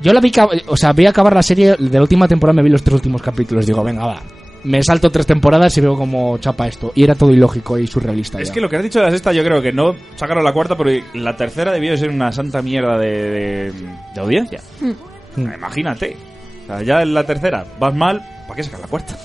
Yo la vi, o sea, vi acabar la serie de la última temporada, me vi los tres últimos capítulos. Digo, venga, va. Me salto tres temporadas y veo como chapa esto. Y era todo ilógico y surrealista. Es ya. que lo que has dicho de la sexta, yo creo que no sacaron la cuarta, pero la tercera debió de ser una santa mierda de, de, de audiencia. Mm. Imagínate. O sea, ya en la tercera vas mal, ¿para qué sacar la cuarta?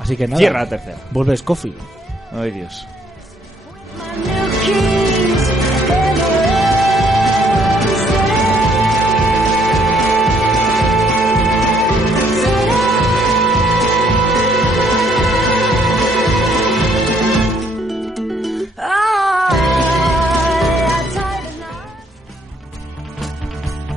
Así que nada. Cierra la tercera. Vuelve Scofield. Ay, Dios.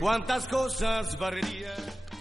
Cuántas cosas barrería.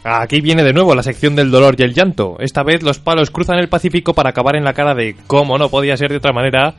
Aquí viene de nuevo la sección del dolor y el llanto. Esta vez los palos cruzan el Pacífico para acabar en la cara de, como no podía ser de otra manera,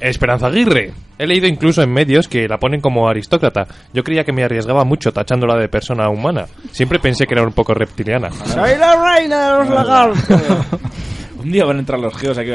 Esperanza Aguirre. He leído incluso en medios que la ponen como aristócrata. Yo creía que me arriesgaba mucho tachándola de persona humana. Siempre pensé que era un poco reptiliana. Soy la reina de los lagartos. Un día van a entrar los geos aquí.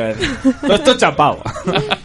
Todo esto chapado.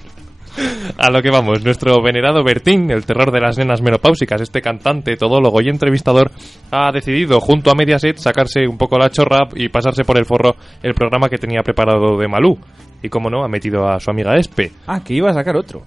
A lo que vamos, nuestro venerado Bertín, el terror de las nenas menopáusicas, este cantante, todólogo y entrevistador, ha decidido junto a Mediaset sacarse un poco la chorra y pasarse por el forro el programa que tenía preparado de Malú. Y como no, ha metido a su amiga Espe. Ah, que iba a sacar otro.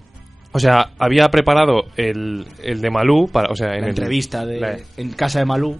O sea, había preparado el, el de Malú para, o sea, en La el- entrevista de, la- en casa de Malú.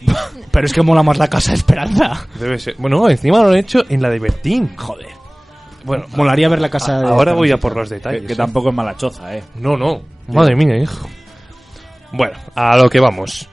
Pero es que mola más la casa de Esperanza. Debe ser. Bueno, encima lo han hecho en la de Bertín. Joder. Bueno, Molaría ver la casa de Ahora voy a por los detalles. Que, que ¿eh? tampoco es mala choza, eh. No, no. Madre mía, hijo. Bueno, a lo que vamos.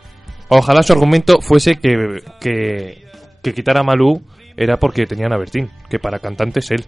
Ojalá su argumento fuese que, que, que quitar a Malú era porque tenían a Bertín, que para cantante es él.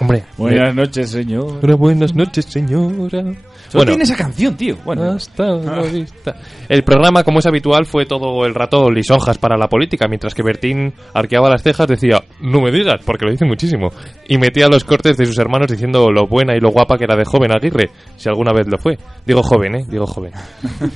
Hombre. Buenas noches, señor. Buenas noches, señora. Solo tiene esa canción, tío. Bueno. Hasta la vista. El programa, como es habitual, fue todo el rato lisonjas para la política, mientras que Bertín arqueaba las cejas, decía, no me digas, porque lo dice muchísimo, y metía los cortes de sus hermanos diciendo lo buena y lo guapa que era de joven Aguirre, si alguna vez lo fue. Digo joven, ¿eh? Digo joven.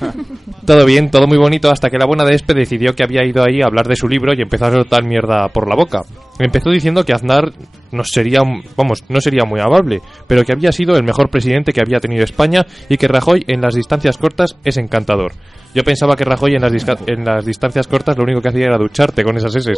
todo bien, todo muy bonito, hasta que la buena de Espe decidió que había ido ahí a hablar de su libro y empezó a soltar mierda por la boca. Empezó diciendo que Aznar no sería, vamos, no sería muy amable, pero que había sido el mejor presidente que había tenido España y que Rajoy en las distancias cortas es encantador. Yo pensaba que Rajoy en las, disca- en las distancias cortas lo único que hacía era ducharte con esas S.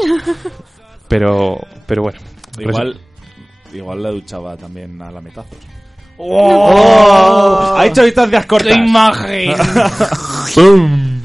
Pero, pero bueno. Igual, igual la duchaba también a lametazos. ¡Oh! Ha hecho distancias cortas. ¡Qué imagen! ¡Bum!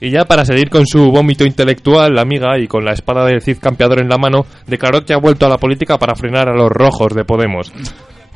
Y ya para seguir con su vómito intelectual, la amiga, y con la espada del Cid campeador en la mano, declaró que ha vuelto a la política para frenar a los rojos de Podemos.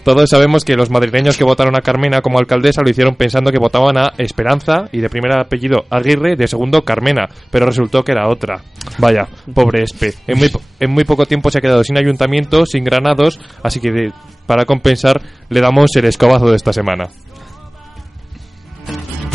Todos sabemos que los madrileños que votaron a Carmena como alcaldesa lo hicieron pensando que votaban a Esperanza y de primer apellido Aguirre, de segundo Carmena, pero resultó que era otra. Vaya, pobre Espe. En muy, poco tiempo se ha quedado sin ayuntamiento, sin granados, así que para compensar le damos el escobazo de esta semana.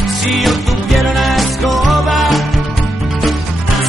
Si yo tuviera una escoba,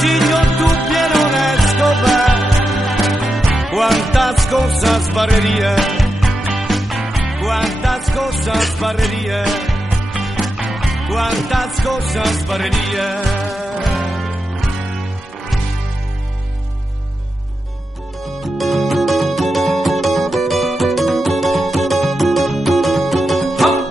si yo tuviera una escoba, cuántas cosas barrería, cosas barrería, cuántas cosas barrería.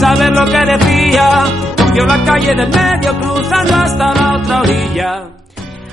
Saber lo que decía, cogió la calle del medio, cruzando hasta la orilla.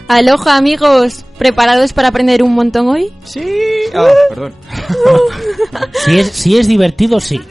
Aloha amigos, ¿preparados para aprender un montón hoy? Sí. Ah, perdón. Si es, si es divertido, sí.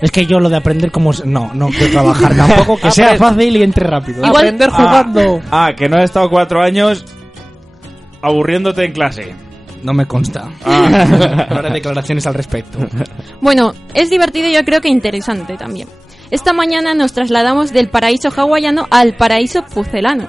Es que yo lo de aprender como... No, no quiero trabajar tampoco, que sea fácil y entre rápido. Igual- Aprender Ah, jugando. Ah, que no has estado cuatro años aburriéndote en clase. No me consta. Ah. No haré declaraciones al respecto. Bueno, es divertido y yo creo que interesante también. Esta mañana nos trasladamos del paraíso hawaiano al paraíso pucelano.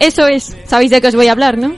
Eso es, sabéis de qué os voy a hablar, ¿no?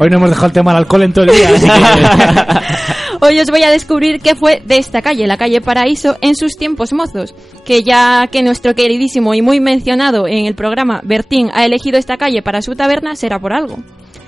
Hoy no hemos dejado el tema del alcohol en todo el día. así que- Hoy os voy a descubrir qué fue de esta calle, la calle Paraíso, en sus tiempos mozos. Que ya que nuestro queridísimo y muy mencionado en el programa Bertín ha elegido esta calle para su taberna, será por algo.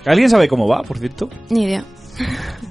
¿Alguien sabe cómo va, por cierto? Ni idea.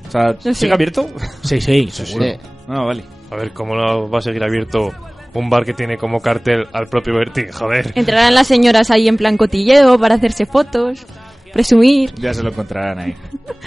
O sea, No sé. ¿sigue abierto? Sí, sí, seguro. Sí. Ah, vale. A ver, ¿cómo va a seguir abierto un bar que tiene como cartel al propio Bertín? Joder. Entrarán las señoras ahí en plan cotilleo para hacerse fotos, presumir. Ya se lo encontrarán ahí.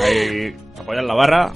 Ahí apoyan la barra.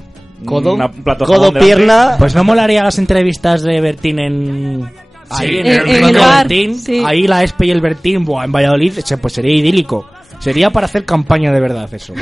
Codo, una- un plato codo, pierna. Pues no molaría las entrevistas de Bertín en... Ahí, en el- en el bar, Bertín. sí. Ahí la Espe y el Bertín, buah, en Valladolid, pues sería idílico. Sería para hacer campaña de verdad eso.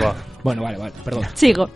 Bueno, vale, vale, perdón. Sigo.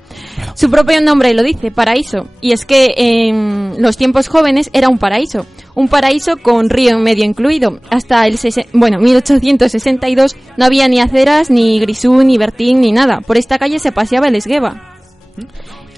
Su propio nombre lo dice, paraíso. Y es que en los tiempos jóvenes era un paraíso. Un paraíso con río en medio incluido. Hasta el bueno, 1862 no había ni aceras, ni Grisú, ni Bertín, ni nada. Por esta calle se paseaba el esgueva.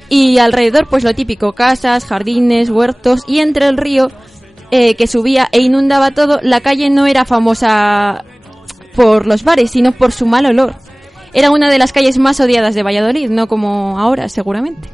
Y alrededor, pues lo típico, casas, jardines, huertos. Y entre el río eh, que subía e inundaba todo, la calle no era famosa por los bares, sino por su mal olor. Era una de las calles más odiadas de Valladolid, no como ahora, seguramente.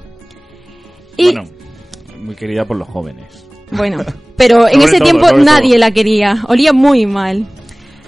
Y Bueno, muy querida por los jóvenes. Bueno, pero en ese todo, tiempo nadie todo. la quería, olía muy mal.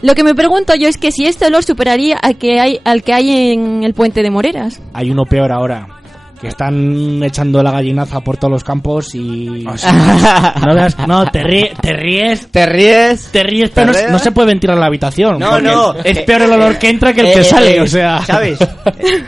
Lo que me pregunto yo es que si este olor superaría al que hay, al que hay en el puente de Moreras. Hay uno peor ahora. Que están echando la gallinaza por todos los campos y... Ah, no, veas- no, te, ríes, te ríes. Te ríes. Te ríes, pero no, ríes. no se puede ventilar la habitación. No, no. Es eh, peor el olor que entra que el que eh, sale, eh, o sea... ¿Sabes?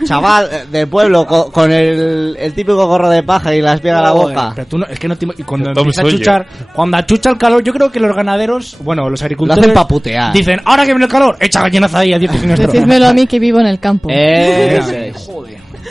Chaval del pueblo co- con, el, el típico gorro de paja y las piega a la boca. pero tú no- es que no te- y cuando Tom empieza a chuchar, cuando achucha el calor, yo creo que los ganaderos, bueno, los agricultores hacen pa' putear. Dicen, ahora que viene el calor, echa gallinaza ahí a 10 siniestro. Decídmelo a mí que vivo en el campo. Eh,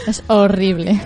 Es horrible.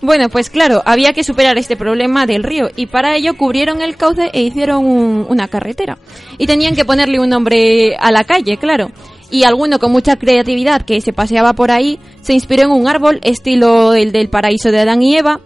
Bueno, pues claro, había que superar este problema del río y para ello cubrieron el cauce e hicieron un- una carretera. Y tenían que ponerle un nombre a la calle, claro. Y alguno con mucha creatividad que se paseaba por ahí se inspiró en un árbol estilo el del paraíso de Adán y Eva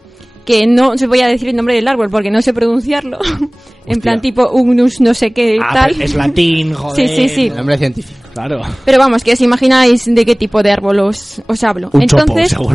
que no se voy a decir el nombre del árbol porque no sé pronunciarlo. en plan tipo Ugnus no sé qué Ah, tal. es latín, joder. Sí, sí, sí. Nombre científico. Claro. Pero vamos, que os imagináis de qué tipo de árbol os, os hablo. Un entonces, chopo,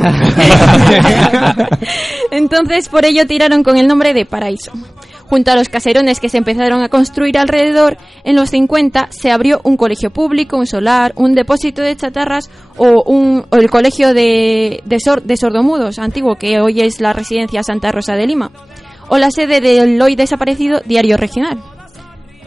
entonces, por ello tiraron con el nombre de Paraíso. Junto a los caserones que se empezaron a construir alrededor, en los 50 se abrió un colegio público, un solar, un depósito de chatarras o, un, o el colegio de, de, sor- de sordomudos antiguo, que hoy es la residencia Santa Rosa de Lima, o la sede del hoy desaparecido Diario Regional,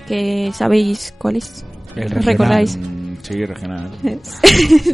que sabéis cuál es. El ¿Os ¿Recordáis? Sí, regional.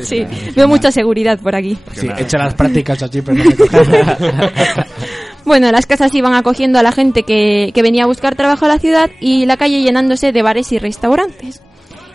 sí, veo mucha seguridad por aquí. Sí, echa las prácticas allí, pero no. Bueno, las casas iban acogiendo a la gente que, que venía a buscar trabajo a la ciudad y la calle llenándose de bares y restaurantes.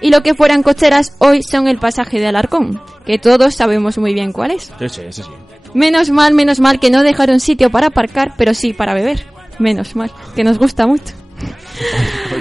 Y lo que fueran cocheras hoy son el pasaje de Alarcón, que todos sabemos muy bien cuál es. Sí, sí, eso sí. Menos mal, menos mal que no dejaron sitio para aparcar, pero sí para beber. Menos mal, que nos gusta mucho.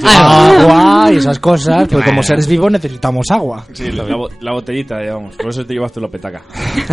Agua y esas cosas, pues como seres vivos necesitamos agua. Sí, la, la bo- la botellita, digamos. Por eso te llevas tú la petaca.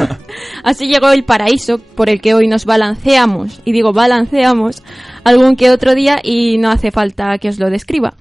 Así llegó el paraíso por el que hoy nos balanceamos, y digo balanceamos, algún que otro día y no hace falta que os lo describa.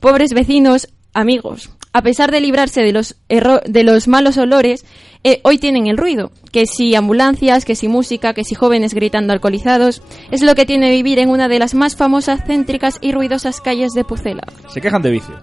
Pobres vecinos, amigos, a pesar de librarse de los, erro- de los malos olores, eh, hoy tienen el ruido, que si ambulancias, que si música, que si jóvenes gritando alcoholizados, es lo que tiene vivir en una de las más famosas, céntricas y ruidosas calles de Pucela. Se quejan de vicio.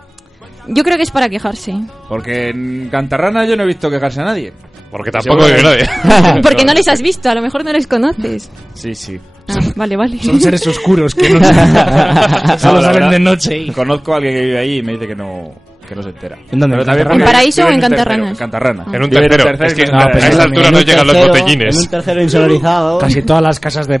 Yo creo que es para quejarse, Porque en Cantarrana yo no he visto quejarse a nadie. Porque tampoco vive nadie. porque no les has visto, a lo mejor no les conoces. Sí, sí. Ah, vale, vale. Son seres oscuros que no No, solo verdad, de noche. y- Conozco a alguien que vive ahí y me dice que no, que no se entera. ¿En dónde? Pero ¿En ¿En Paraíso o en un tercero, Cantarrana? En Cantarrana. En un tercero. Es que no, a esa altura no llegan los En botellines. un tercero insonorizado. Casi todas las casas de,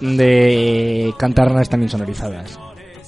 de Cantarna están insonorizadas.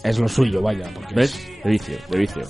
Es lo suyo, vaya. Porque ¿Ves? De vicio, de vicio.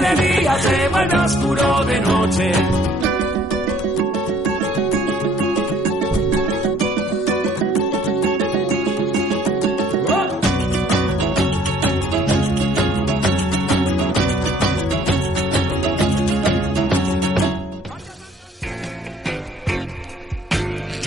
de día se vuelve oscuro de noche.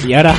Y ahora,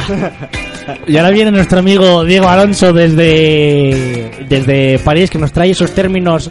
y ahora viene nuestro amigo Diego Alonso desde, desde París que nos trae esos términos.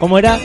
¿Cómo era?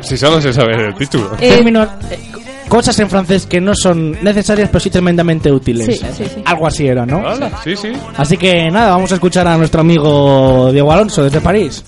Si solo se sabe el título. Términos, eh, cosas en francés que no son necesarias pero sí tremendamente útiles. Sí, sí, sí. Algo así era, ¿no? Hola, Sí, sí. Así que nada, vamos a escuchar a nuestro amigo Diego Alonso desde París.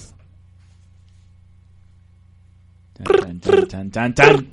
Chan, chan, chan, chan, chan.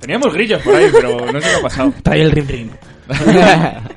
Teníamos grillos por ahí, pero no sé qué ha pasado. Trae el ring ring.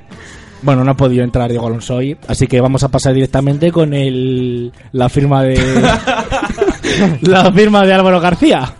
bueno, no ha podido entrar Diego Alonso hoy, así que vamos a pasar directamente con el la firma de la firma de Álvaro García,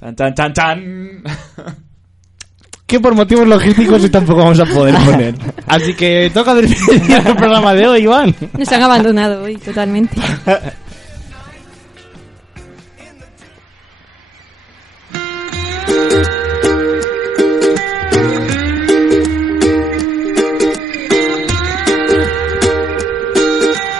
Chan, chan, chan, chan. que por motivos logísticos hoy tampoco vamos a poder poner. Así que toca despedir el programa de hoy, Iván. Nos han abandonado hoy totalmente.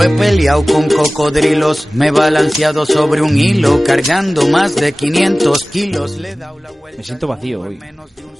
Yo he peleado con cocodrilos, me he balanceado sobre un hilo, cargando más de 500 kilos. Le he dado la vuelta. Me siento vacío hoy.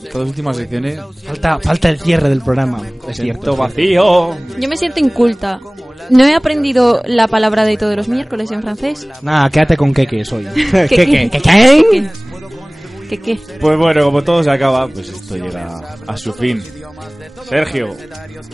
Estas últimas secciones. Falta, falta el cierre del programa. Es Me cierto. siento vacío. Yo me siento inculta. No he aprendido la palabra de todos los miércoles en francés. Nada, quédate con queques hoy. ¿Qué, ¿Qué, qué? Pues bueno, como todo se acaba, pues esto llega a su fin. Sergio,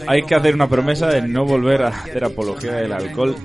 hay que hacer una promesa de no volver a hacer apología del alcohol.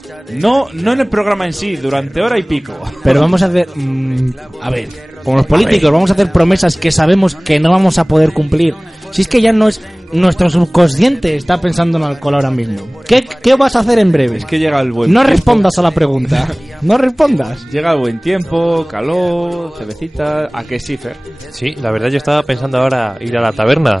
No, no en el programa en sí, durante hora y pico. Pero vamos a hacer. mm, a ver, como los políticos, vamos a hacer promesas que sabemos que no vamos a poder cumplir. Si es que ya no es. Nuestro subconsciente está pensando en alcohol ahora mismo. ¿Qué, qué vas a hacer en breve? Es que llega el buen No tiempo. respondas a la pregunta. No respondas. Llega el buen tiempo, calor, cervecita. ¿A qué sí, Fer? Sí, la verdad yo estaba pensando ahora ir a la taberna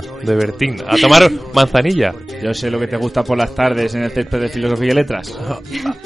de Bertín a tomar manzanilla. Yo sé lo que te gusta por las tardes en el césped de filosofía y letras.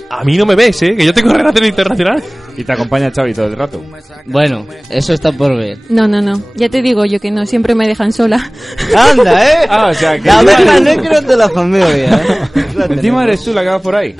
A mí no me ves, ¿eh? Que yo tengo relación internacional. Y te acompaña Xavi todo el rato. Bueno, eso está por ver. No, no, no. Ya te digo yo que no, siempre me dejan sola. ¡Anda, eh! Ah, o sea, que La eres- negra de la familia, ¿eh? Encima eres tú la que vas por ahí.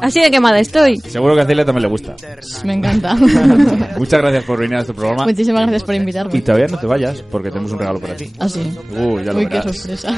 Así de quemada estoy. Seguro que a Celia también le gusta. Me encanta. Muchas gracias por venir a este programa. Muchísimas gracias por invitarme. Y todavía no te vayas, porque tenemos un regalo para ti. Ah, sí. Ya lo Uy, qué sorpresa.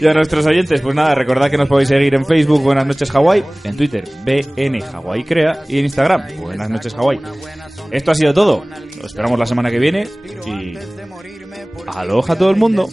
Y a nuestros oyentes, pues nada, recordad que nos podéis seguir en Facebook Buenas noches Hawaii, en Twitter BN Hawaii Crea y en Instagram Buenas noches Hawaii. Esto ha sido todo. Lo esperamos la semana que viene y aloja a todo el mundo.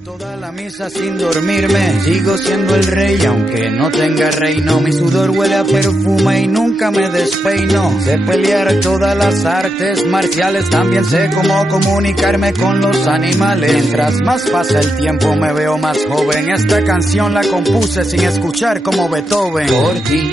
Toda la misa sin dormirme. Sigo siendo el rey aunque no tenga reino. Mi sudor huele a perfume y nunca me despeino. Sé pelear todas las artes marciales. También sé cómo comunicarme con los animales. Mientras más pasa el tiempo me veo más joven. Esta canción la compuse sin escuchar como Beethoven. Por ti,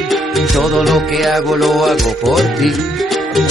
todo lo que hago lo hago por ti.